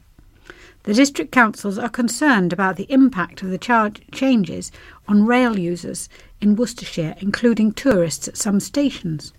The district councils are concerned about the impact of the charge changes on rail users in Worcestershire, including tourists at some stations.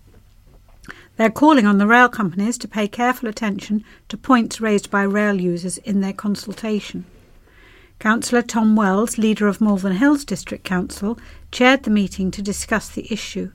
They're calling on the rail companies to pay careful attention to points raised by rail users in their consultation. Councillor Tom Wells, leader of Malvern Hills District Council, chaired the meeting to discuss the issue.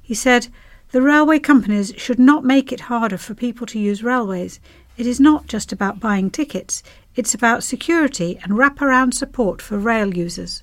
He said, The railway companies should not make it harder for people to use railways. It is not just about buying tickets, it's about security and wraparound support for rail users.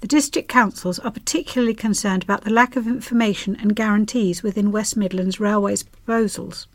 The district councils are particularly concerned about the lack of information and guarantees within West Midlands Railway's proposals.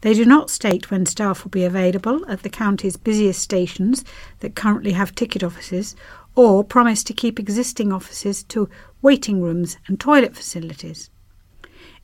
They do not state when staff will be available at the county's busiest stations that currently have ticket offices, or promise to keep existing offices to waiting rooms and toilet facilities.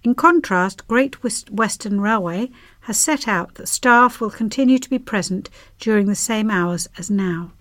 In contrast, Great Western Railway has set out that staff will continue to be present during the same hours as now.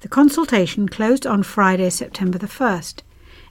The consultation closed on Friday, September the 1st.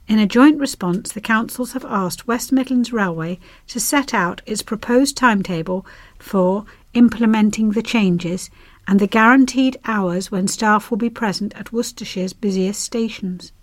In a joint response, the councils have asked West Midlands Railway to set out its proposed timetable for implementing the changes and the guaranteed hours when staff will be present at Worcestershire's busiest stations.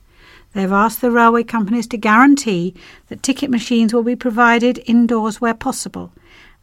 They have asked the railway companies to guarantee that ticket machines will be provided indoors where possible,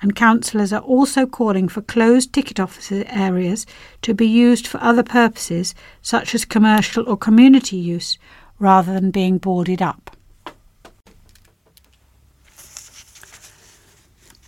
and councillors are also calling for closed ticket office areas to be used for other purposes, such as commercial or community use, rather than being boarded up.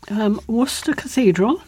Um, Worcester Cathedral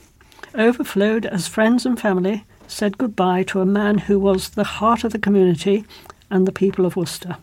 overflowed as friends and family said goodbye to a man who was the heart of the community and the people of Worcester.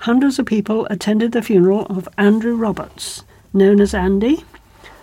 Hundreds of people attended the funeral of Andrew Roberts, known as Andy,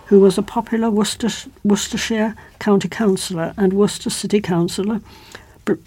who was a popular Worcester, Worcestershire County Councillor and Worcester City Councillor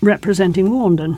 representing Warndon.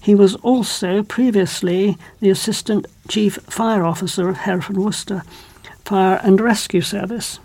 He was also previously the Assistant Chief Fire Officer of Hereford and Worcester Fire and Rescue Service.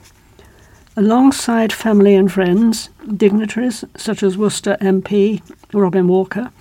Alongside family and friends, dignitaries such as Worcester MP Robin Walker,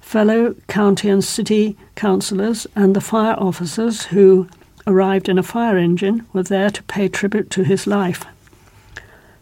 fellow county and city councillors, and the fire officers who arrived in a fire engine were there to pay tribute to his life.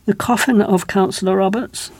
The coffin of Councillor Roberts,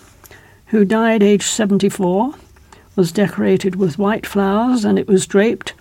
who died aged 74, was decorated with white flowers and it was draped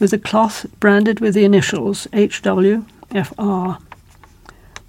with a cloth branded with the initials HWFR.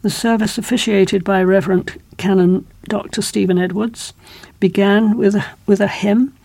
The service, officiated by Reverend Canon Dr. Stephen Edwards, began with a, with a hymn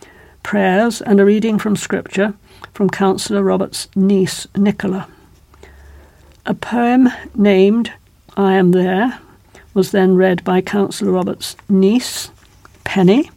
prayers, and a reading from Scripture from Councillor Robert's niece, Nicola. A poem named I Am There was then read by Councillor Robert's niece, Penny,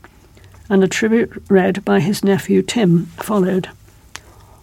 and a tribute read by his nephew, Tim, followed.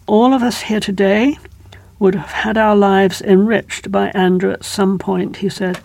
All of us here today would have had our lives enriched by Andrew at some point, he said.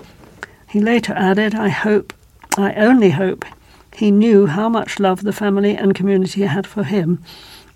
He later added, I hope, I only hope he knew how much love the family and community had for him,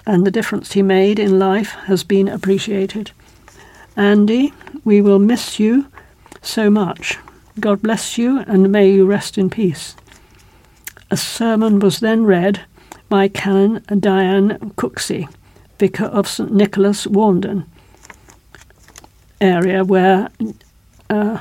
and the difference he made in life has been appreciated. Andy, we will miss you so much. God bless you, and may you rest in peace. A sermon was then read by Canon Diane Cooksey, Vicar of St Nicholas, Warndon, area where uh,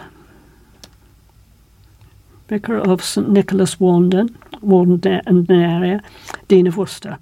Vicar of St Nicholas, Warndon, Warden area, Dean of Worcester,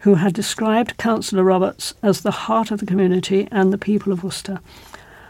who had described Councillor Roberts as the heart of the community and the people of Worcester.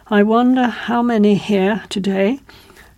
I wonder how many here today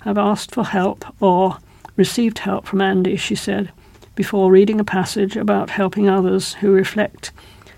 have asked for help or received help from Andy, she said, before reading a passage about helping others who reflect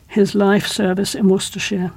his life service in Worcestershire.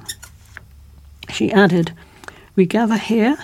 She added, We gather here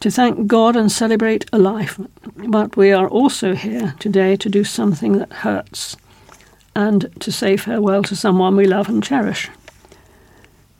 to thank God and celebrate a life. But we are also here today to do something that hurts and to say farewell to someone we love and cherish.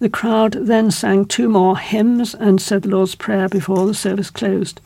The crowd then sang two more hymns and said the Lord's Prayer before the service closed.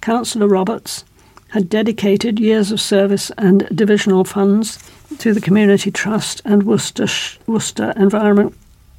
Councillor Roberts had dedicated years of service and divisional funds to the Community Trust and Worcester, Worcester Environment,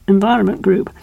Environment Group,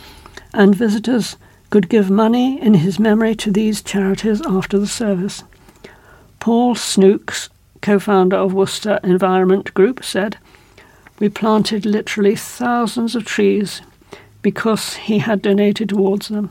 and visitors could give money in his memory to these charities after the service. Paul Snooks, co founder of Worcester Environment Group, said, we planted literally thousands of trees because he had donated towards them.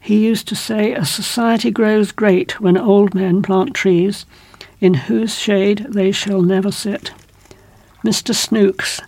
He used to say, A society grows great when old men plant trees, in whose shade they shall never sit. Mr. Snooks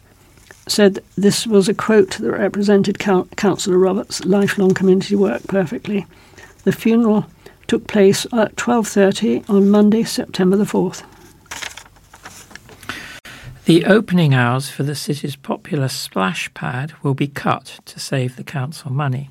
said this was a quote that represented Councillor Roberts' lifelong community work perfectly. The funeral took place at 12:30 on Monday, September the 4th. The opening hours for the city's popular splash pad will be cut to save the council money.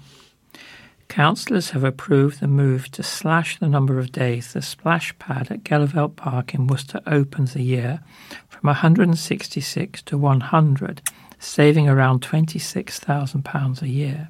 Councillors have approved the move to slash the number of days the splash pad at Gheluvelt Park in Worcester opens a year from 166 to 100, saving around £26,000 a year.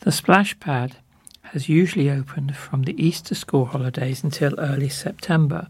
The splash pad has usually opened from the Easter school holidays until early September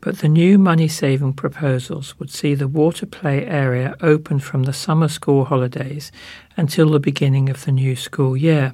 but the new money saving proposals would see the water play area open from the summer school holidays until the beginning of the new school year.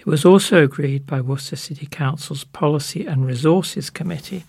It was also agreed by Worcester City Council's Policy and Resources Committee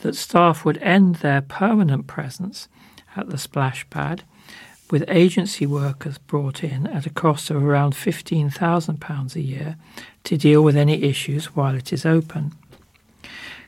that staff would end their permanent presence at the splash pad, with agency workers brought in at a cost of around £15,000 a year to deal with any issues while it is open.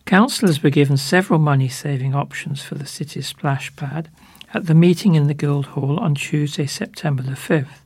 Councillors were given several money saving options for the city's splash pad at the meeting in the Guildhall on Tuesday, September the 5th,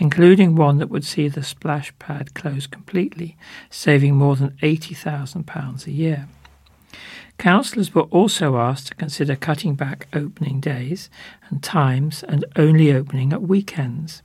including one that would see the splash pad close completely, saving more than £80,000 a year. Councillors were also asked to consider cutting back opening days and times and only opening at weekends.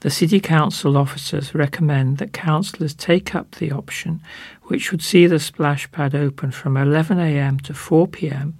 The City Council officers recommend that councillors take up the option, which would see the splash pad open from 11am to 4pm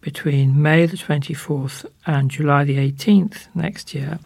between May the 24th and July the 18th next year,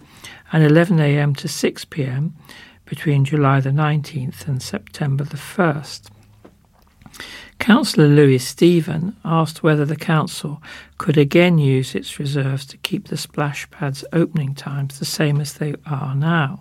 and 11am to 6pm between July the 19th and September the 1st. Councillor Louis Stephen asked whether the council could again use its reserves to keep the splash pads opening times the same as they are now.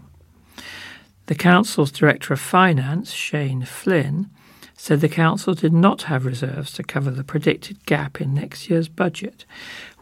The council's director of finance, Shane Flynn, said the council did not have reserves to cover the predicted gap in next year's budget,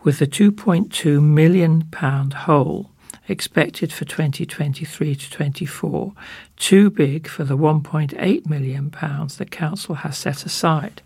with the £2.2 million hole expected for 2023 to 24 too big for the 1.8 million pounds the council has set aside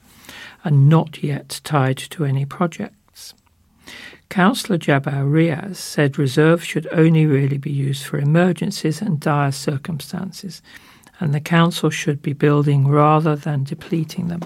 and not yet tied to any projects. Councillor Jabbar Riaz said reserves should only really be used for emergencies and dire circumstances, and the council should be building rather than depleting them.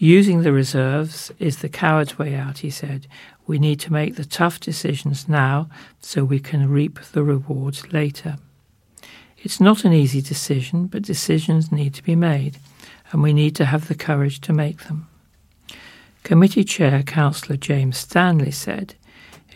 Using the reserves is the coward's way out, he said. We need to make the tough decisions now so we can reap the rewards later. It's not an easy decision, but decisions need to be made, and we need to have the courage to make them. Committee Chair Councillor James Stanley said,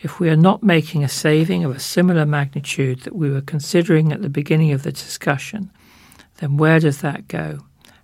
If we are not making a saving of a similar magnitude that we were considering at the beginning of the discussion, then where does that go?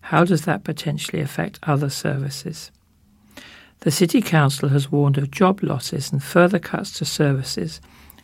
How does that potentially affect other services? The City Council has warned of job losses and further cuts to services,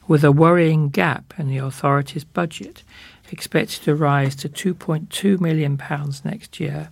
with a worrying gap in the authority's budget expected to rise to £2.2 million next year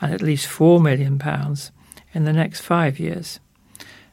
and at least £4 million in the next five years.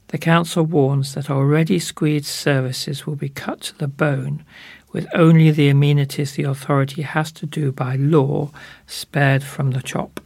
The Council warns that already squeezed services will be cut to the bone, with only the amenities the authority has to do by law spared from the chop.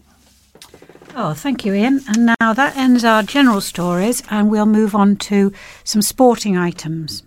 Oh, thank you, Ian. And now that ends our general stories, and we'll move on to some sporting items.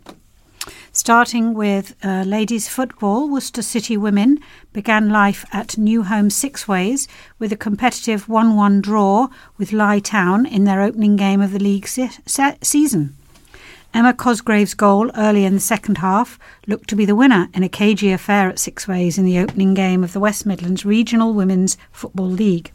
Starting with uh, ladies football, Worcester City women began life at New Home Sixways with a competitive 1 1 draw with Lye Town in their opening game of the league se- se- season. Emma Cosgrave's goal early in the second half looked to be the winner in a cagey affair at Sixways in the opening game of the West Midlands Regional Women's Football League.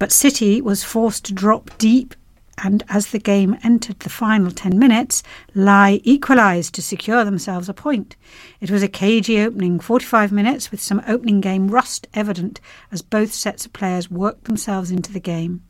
But City was forced to drop deep, and as the game entered the final 10 minutes, Lye equalised to secure themselves a point. It was a cagey opening, 45 minutes, with some opening game rust evident as both sets of players worked themselves into the game.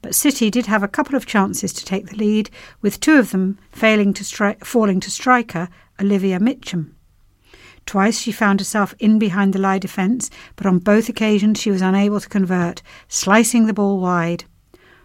But City did have a couple of chances to take the lead, with two of them failing to stri- falling to striker Olivia Mitchum. Twice she found herself in behind the Lye defence, but on both occasions she was unable to convert, slicing the ball wide.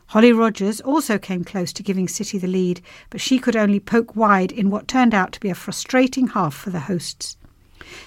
Holly Rogers also came close to giving City the lead, but she could only poke wide in what turned out to be a frustrating half for the hosts.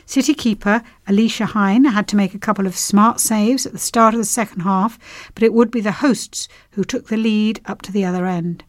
City keeper Alicia Hine had to make a couple of smart saves at the start of the second half, but it would be the hosts who took the lead up to the other end.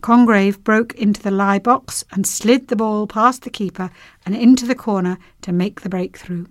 Congreve broke into the Lye box and slid the ball past the keeper and into the corner to make the breakthrough.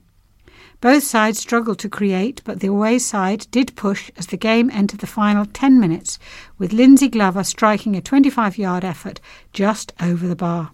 Both sides struggled to create, but the away side did push as the game entered the final 10 minutes, with Lindsay Glover striking a 25 yard effort just over the bar.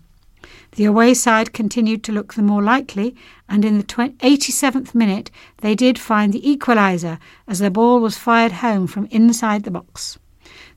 The away side continued to look the more likely, and in the 87th minute they did find the equaliser as the ball was fired home from inside the box.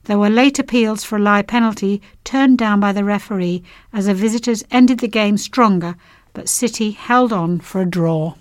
There were late appeals for a Lye penalty turned down by the referee as the visitors ended the game stronger, but City held on for a draw.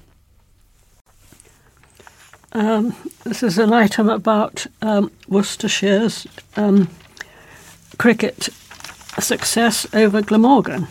Um, this is an item about um, Worcestershire's um, cricket success over Glamorgan.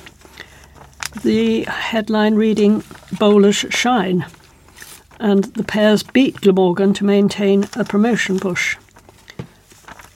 The headline reading Bowlers Shine, and the Pears beat Glamorgan to maintain a promotion push.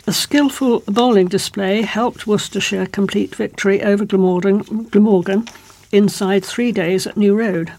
A skillful bowling display helped Worcestershire complete victory over Glamorgan, Glamorgan inside three days at New Road.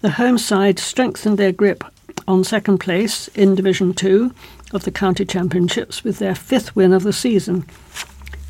The home side strengthened their grip on second place in Division 2 of the County Championships with their fifth win of the season.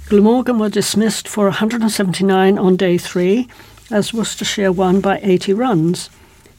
Glamorgan were dismissed for 179 on day three, as Worcestershire won by 80 runs,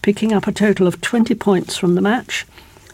picking up a total of 20 points from the match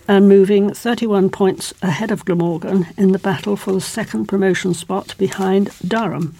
and moving 31 points ahead of Glamorgan in the battle for the second promotion spot behind Durham.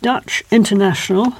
Dutch international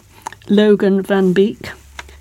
Logan van Beek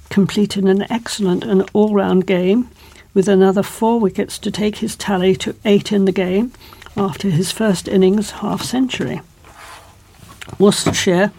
completed an excellent and all round game with another four wickets to take his tally to eight in the game after his first innings half century. Worcestershire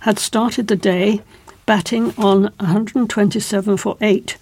had started the day batting on 127 for 8,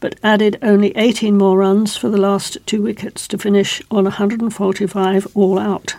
but added only 18 more runs for the last two wickets to finish on 145 all out.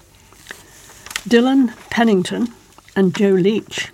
Dylan Pennington and Joe Leach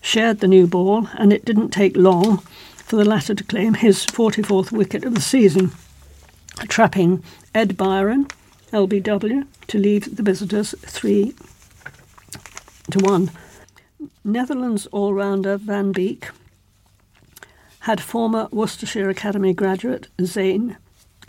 shared the new ball, and it didn't take long for the latter to claim his 44th wicket of the season, trapping Ed Byrom, LBW, to leave the visitors 3 to 1. Netherlands all rounder Van Beek had former Worcestershire Academy graduate Zain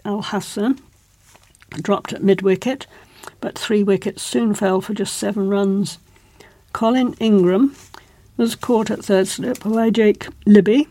Al Hassan dropped at mid wicket, but three wickets soon fell for just seven runs. Colin Ingram was caught at third slip by Jake Libby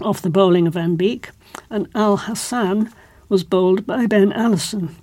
off the bowling of Van Beek, and Al Hassan was bowled by Ben Allison,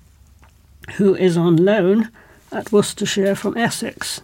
who is on loan at Worcestershire from Essex,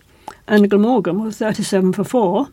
and Glamorgan was 37 for 4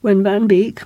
when Van Beek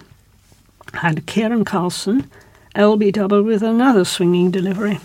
had Kiran Carlson LB double with another swinging delivery.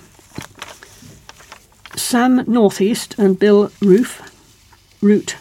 Sam Northeast and Bill Roof, Root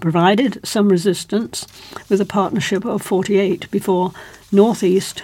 provided some resistance with a partnership of 48 before Northeast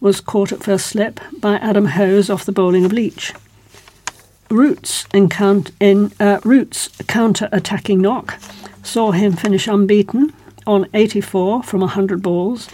was caught at first slip by Adam Hose off the bowling of Leach. Roots, count, in, uh, Roots counter-attacking knock saw him finish unbeaten on 84 from 100 balls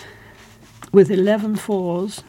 with 11 fours,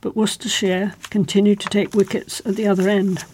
but Worcestershire continued to take wickets at the other end.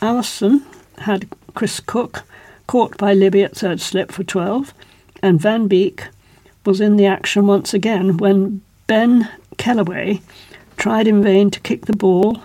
Allison had Chris Cooke caught by Libby at third slip for 12, and Van Beek was in the action once again when Ben Kellaway tried in vain to kick the ball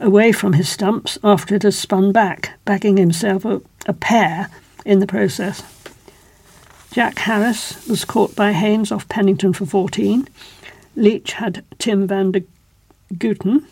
away from his stumps after it has spun back, bagging himself a, a pair in the process. Jack Harris was caught by Haynes off Pennington for 14. Leach had Timm van der Gugten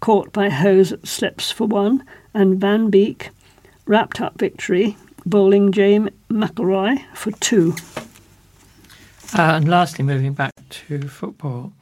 caught by Hose at slips for one, and Van Beek wrapped up victory, bowling James McIlroy for two. Uh, and lastly, moving back to football,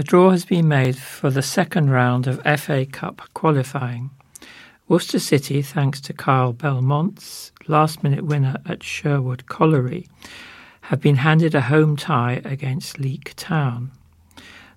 the draw has been made for the second round of FA Cup qualifying. Worcester City, thanks to Kyle Belmont's last minute winner at Sherwood Colliery, have been handed a home tie against Leek Town.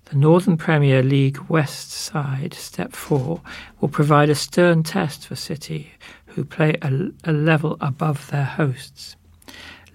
The Northern Premier League West side, Step 4, will provide a stern test for City, who play a, a level above their hosts.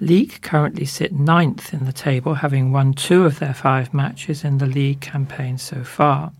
Leek currently sit ninth in the table, having won two of their five matches in the league campaign so far.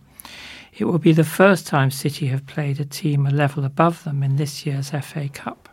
It will be the first time City have played a team a level above them in this year's FA Cup.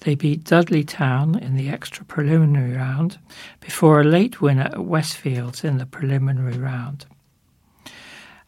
They beat Dudley Town in the extra preliminary round before a late winner at Westfields in the preliminary round.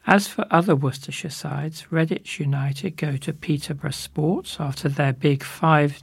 As for other Worcestershire sides, Redditch United go to Peterborough Sports after their big 5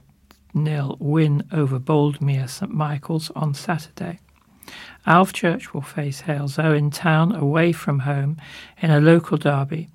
0 win over Boldmere St Michael's on Saturday. Alvechurch will face Halesowen Town away from home in a local derby,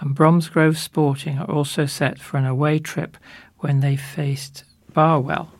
and Bromsgrove Sporting are also set for an away trip when they faced Barwell.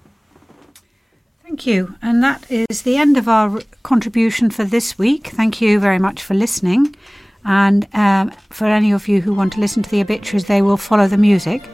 Thank you. And that is the end of our contribution for this week. Thank you very much for listening. And um, for any of you who want to listen to the obituaries, they will follow the music.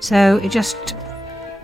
So it just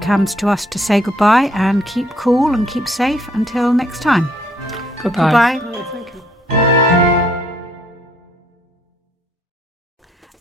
comes to us to say goodbye and keep cool and keep safe until next time. Goodbye. Goodbye. Oh, thank you.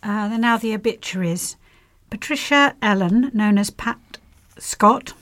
Uh, then now the obituaries. Patricia Ellen, known as Pat Scott.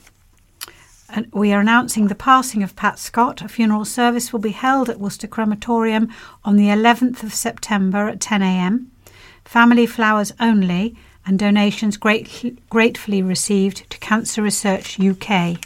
And we are announcing the passing of Pat Scott. A funeral service will be held at Worcester Crematorium on the 11th of September at 10am. Family flowers only, and donations great, gratefully received to Cancer Research UK.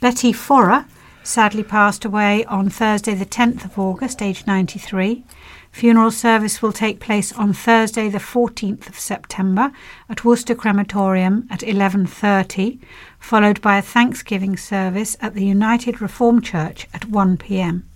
Betty Forer sadly passed away on Thursday, the 10th of August, aged 93. Funeral service will take place on Thursday, the 14th of September, at Worcester Crematorium at 11:30, followed by a Thanksgiving service at the United Reformed Church at 1 p.m.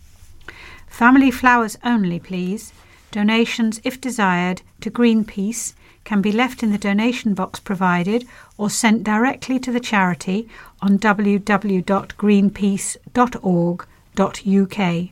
Family flowers only, please. Donations, if desired, to Greenpeace can be left in the donation box provided or sent directly to the charity on www.greenpeace.org.uk.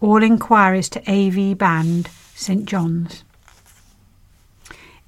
All inquiries to AV Band, St John's.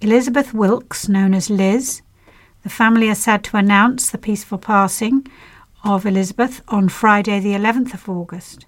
Elizabeth Wilkes, known as Liz. The family are sad to announce the peaceful passing of Elizabeth on Friday, the 11th of August.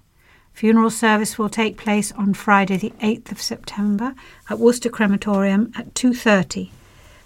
Funeral service will take place on Friday, the 8th of September at Worcester Crematorium at 2:30.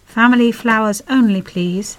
Family flowers only, please.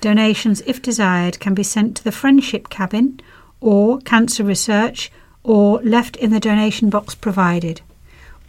Donations, if desired, can be sent to the Friendship Cabin or Cancer Research or left in the donation box provided.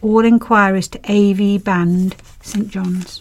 All inquiries to AV Band, St John's.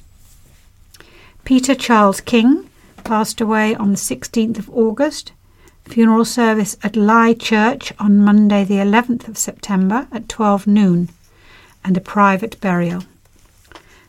Peter Charles King passed away on the 16th of August. Funeral service at Lye Church on Monday, the 11th of September at 12 noon, and a private burial.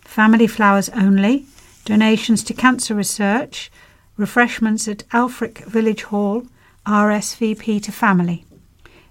Family flowers only. Donations to Cancer Research. Refreshments at Alfrick Village Hall. RSVP to family.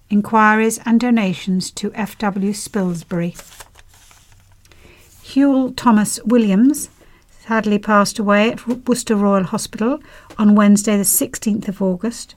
Inquiries and donations to F.W. Spilsbury. Huel Thomas Williams sadly passed away at Worcester Royal Hospital on Wednesday, the 16th of August.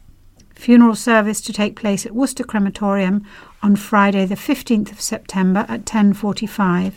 Funeral service to take place at Worcester Crematorium on Friday, the 15th of September at 10:45.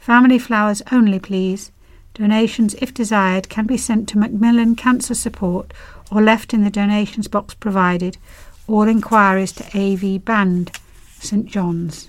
Family flowers only, please. Donations, if desired, can be sent to Macmillan Cancer Support or left in the donations box provided. All inquiries to AV Band, St John's.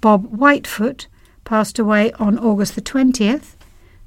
Bob Whitefoot passed away on August the 20th.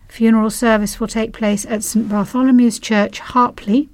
Funeral service will take place at St Bartholomew's Church, Harpley,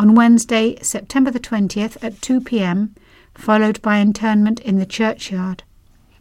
on Wednesday, September the 20th at 2 pm, followed by interment in the churchyard.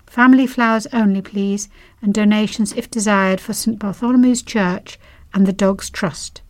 Family flowers only, please, and donations, if desired, for St Bartholomew's Church and the Dogs Trust.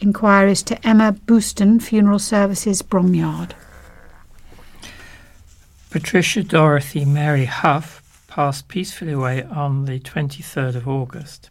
Inquiries to Emma Booston, Funeral Services, Bromyard. Patricia Dorothy Mary Huff passed peacefully away on the 23rd of August.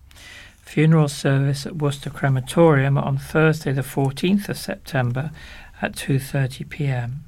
Funeral service at Worcester Crematorium on Thursday the 14th of September at 2:30 p.m.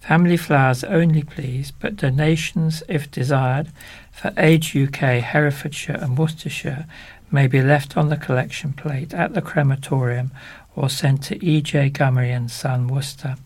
Family flowers only please, but donations if desired for Age UK, Herefordshire and Worcestershire may be left on the collection plate at the crematorium or sent to E.J. Gummery and Son, Worcester.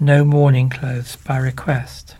No mourning clothes by request.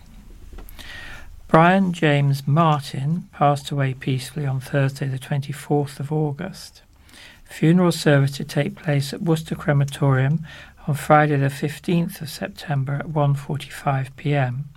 Brian James Martin passed away peacefully on Thursday, the 24th of August. Funeral service to take place at Worcester Crematorium on Friday, the 15th of September at 1:45 p.m.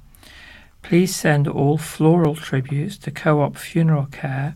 Please send all floral tributes to Co-op Funeral Care,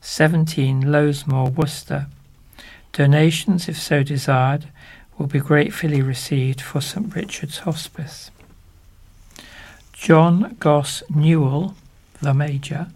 17 Lowesmore, Worcester. Donations, if so desired, will be gratefully received for St Richard's Hospice. John Goss Newell, the Major,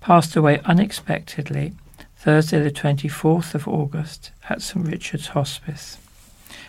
passed away unexpectedly Thursday, the 24th of August, at St Richard's Hospice.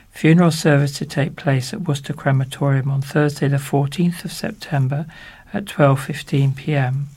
Funeral service to take place at Worcester Crematorium on Thursday, the 14th of September, at 12:15 p.m.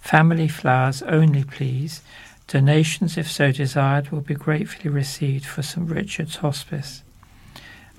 Family flowers only, please. Donations, if so desired, will be gratefully received for St Richard's Hospice.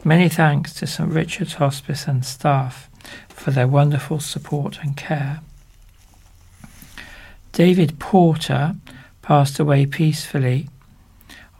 Many thanks to St Richard's Hospice and staff for their wonderful support and care. David Porter passed away peacefully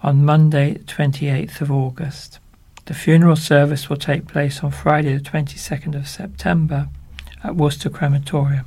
on Monday, 28th of August. The funeral service will take place on Friday, the 22nd of September at Worcester Crematorium.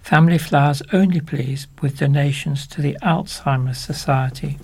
Family flowers only, please, with donations to the Alzheimer's Society.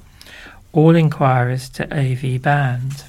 All inquiries to AV Band.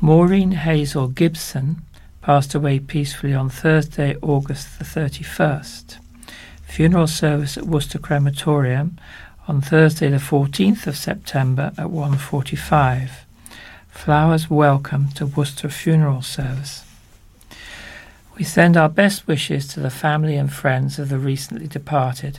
Maureen Hazel Gibson passed away peacefully on Thursday, August the 31st. Funeral service at Worcester Crematorium on Thursday the 14th of September at 1.45. Flowers welcome to Worcester Funeral Service. We send our best wishes to the family and friends of the recently departed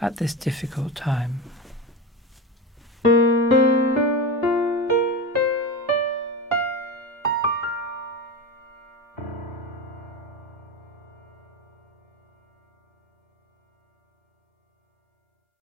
at this difficult time.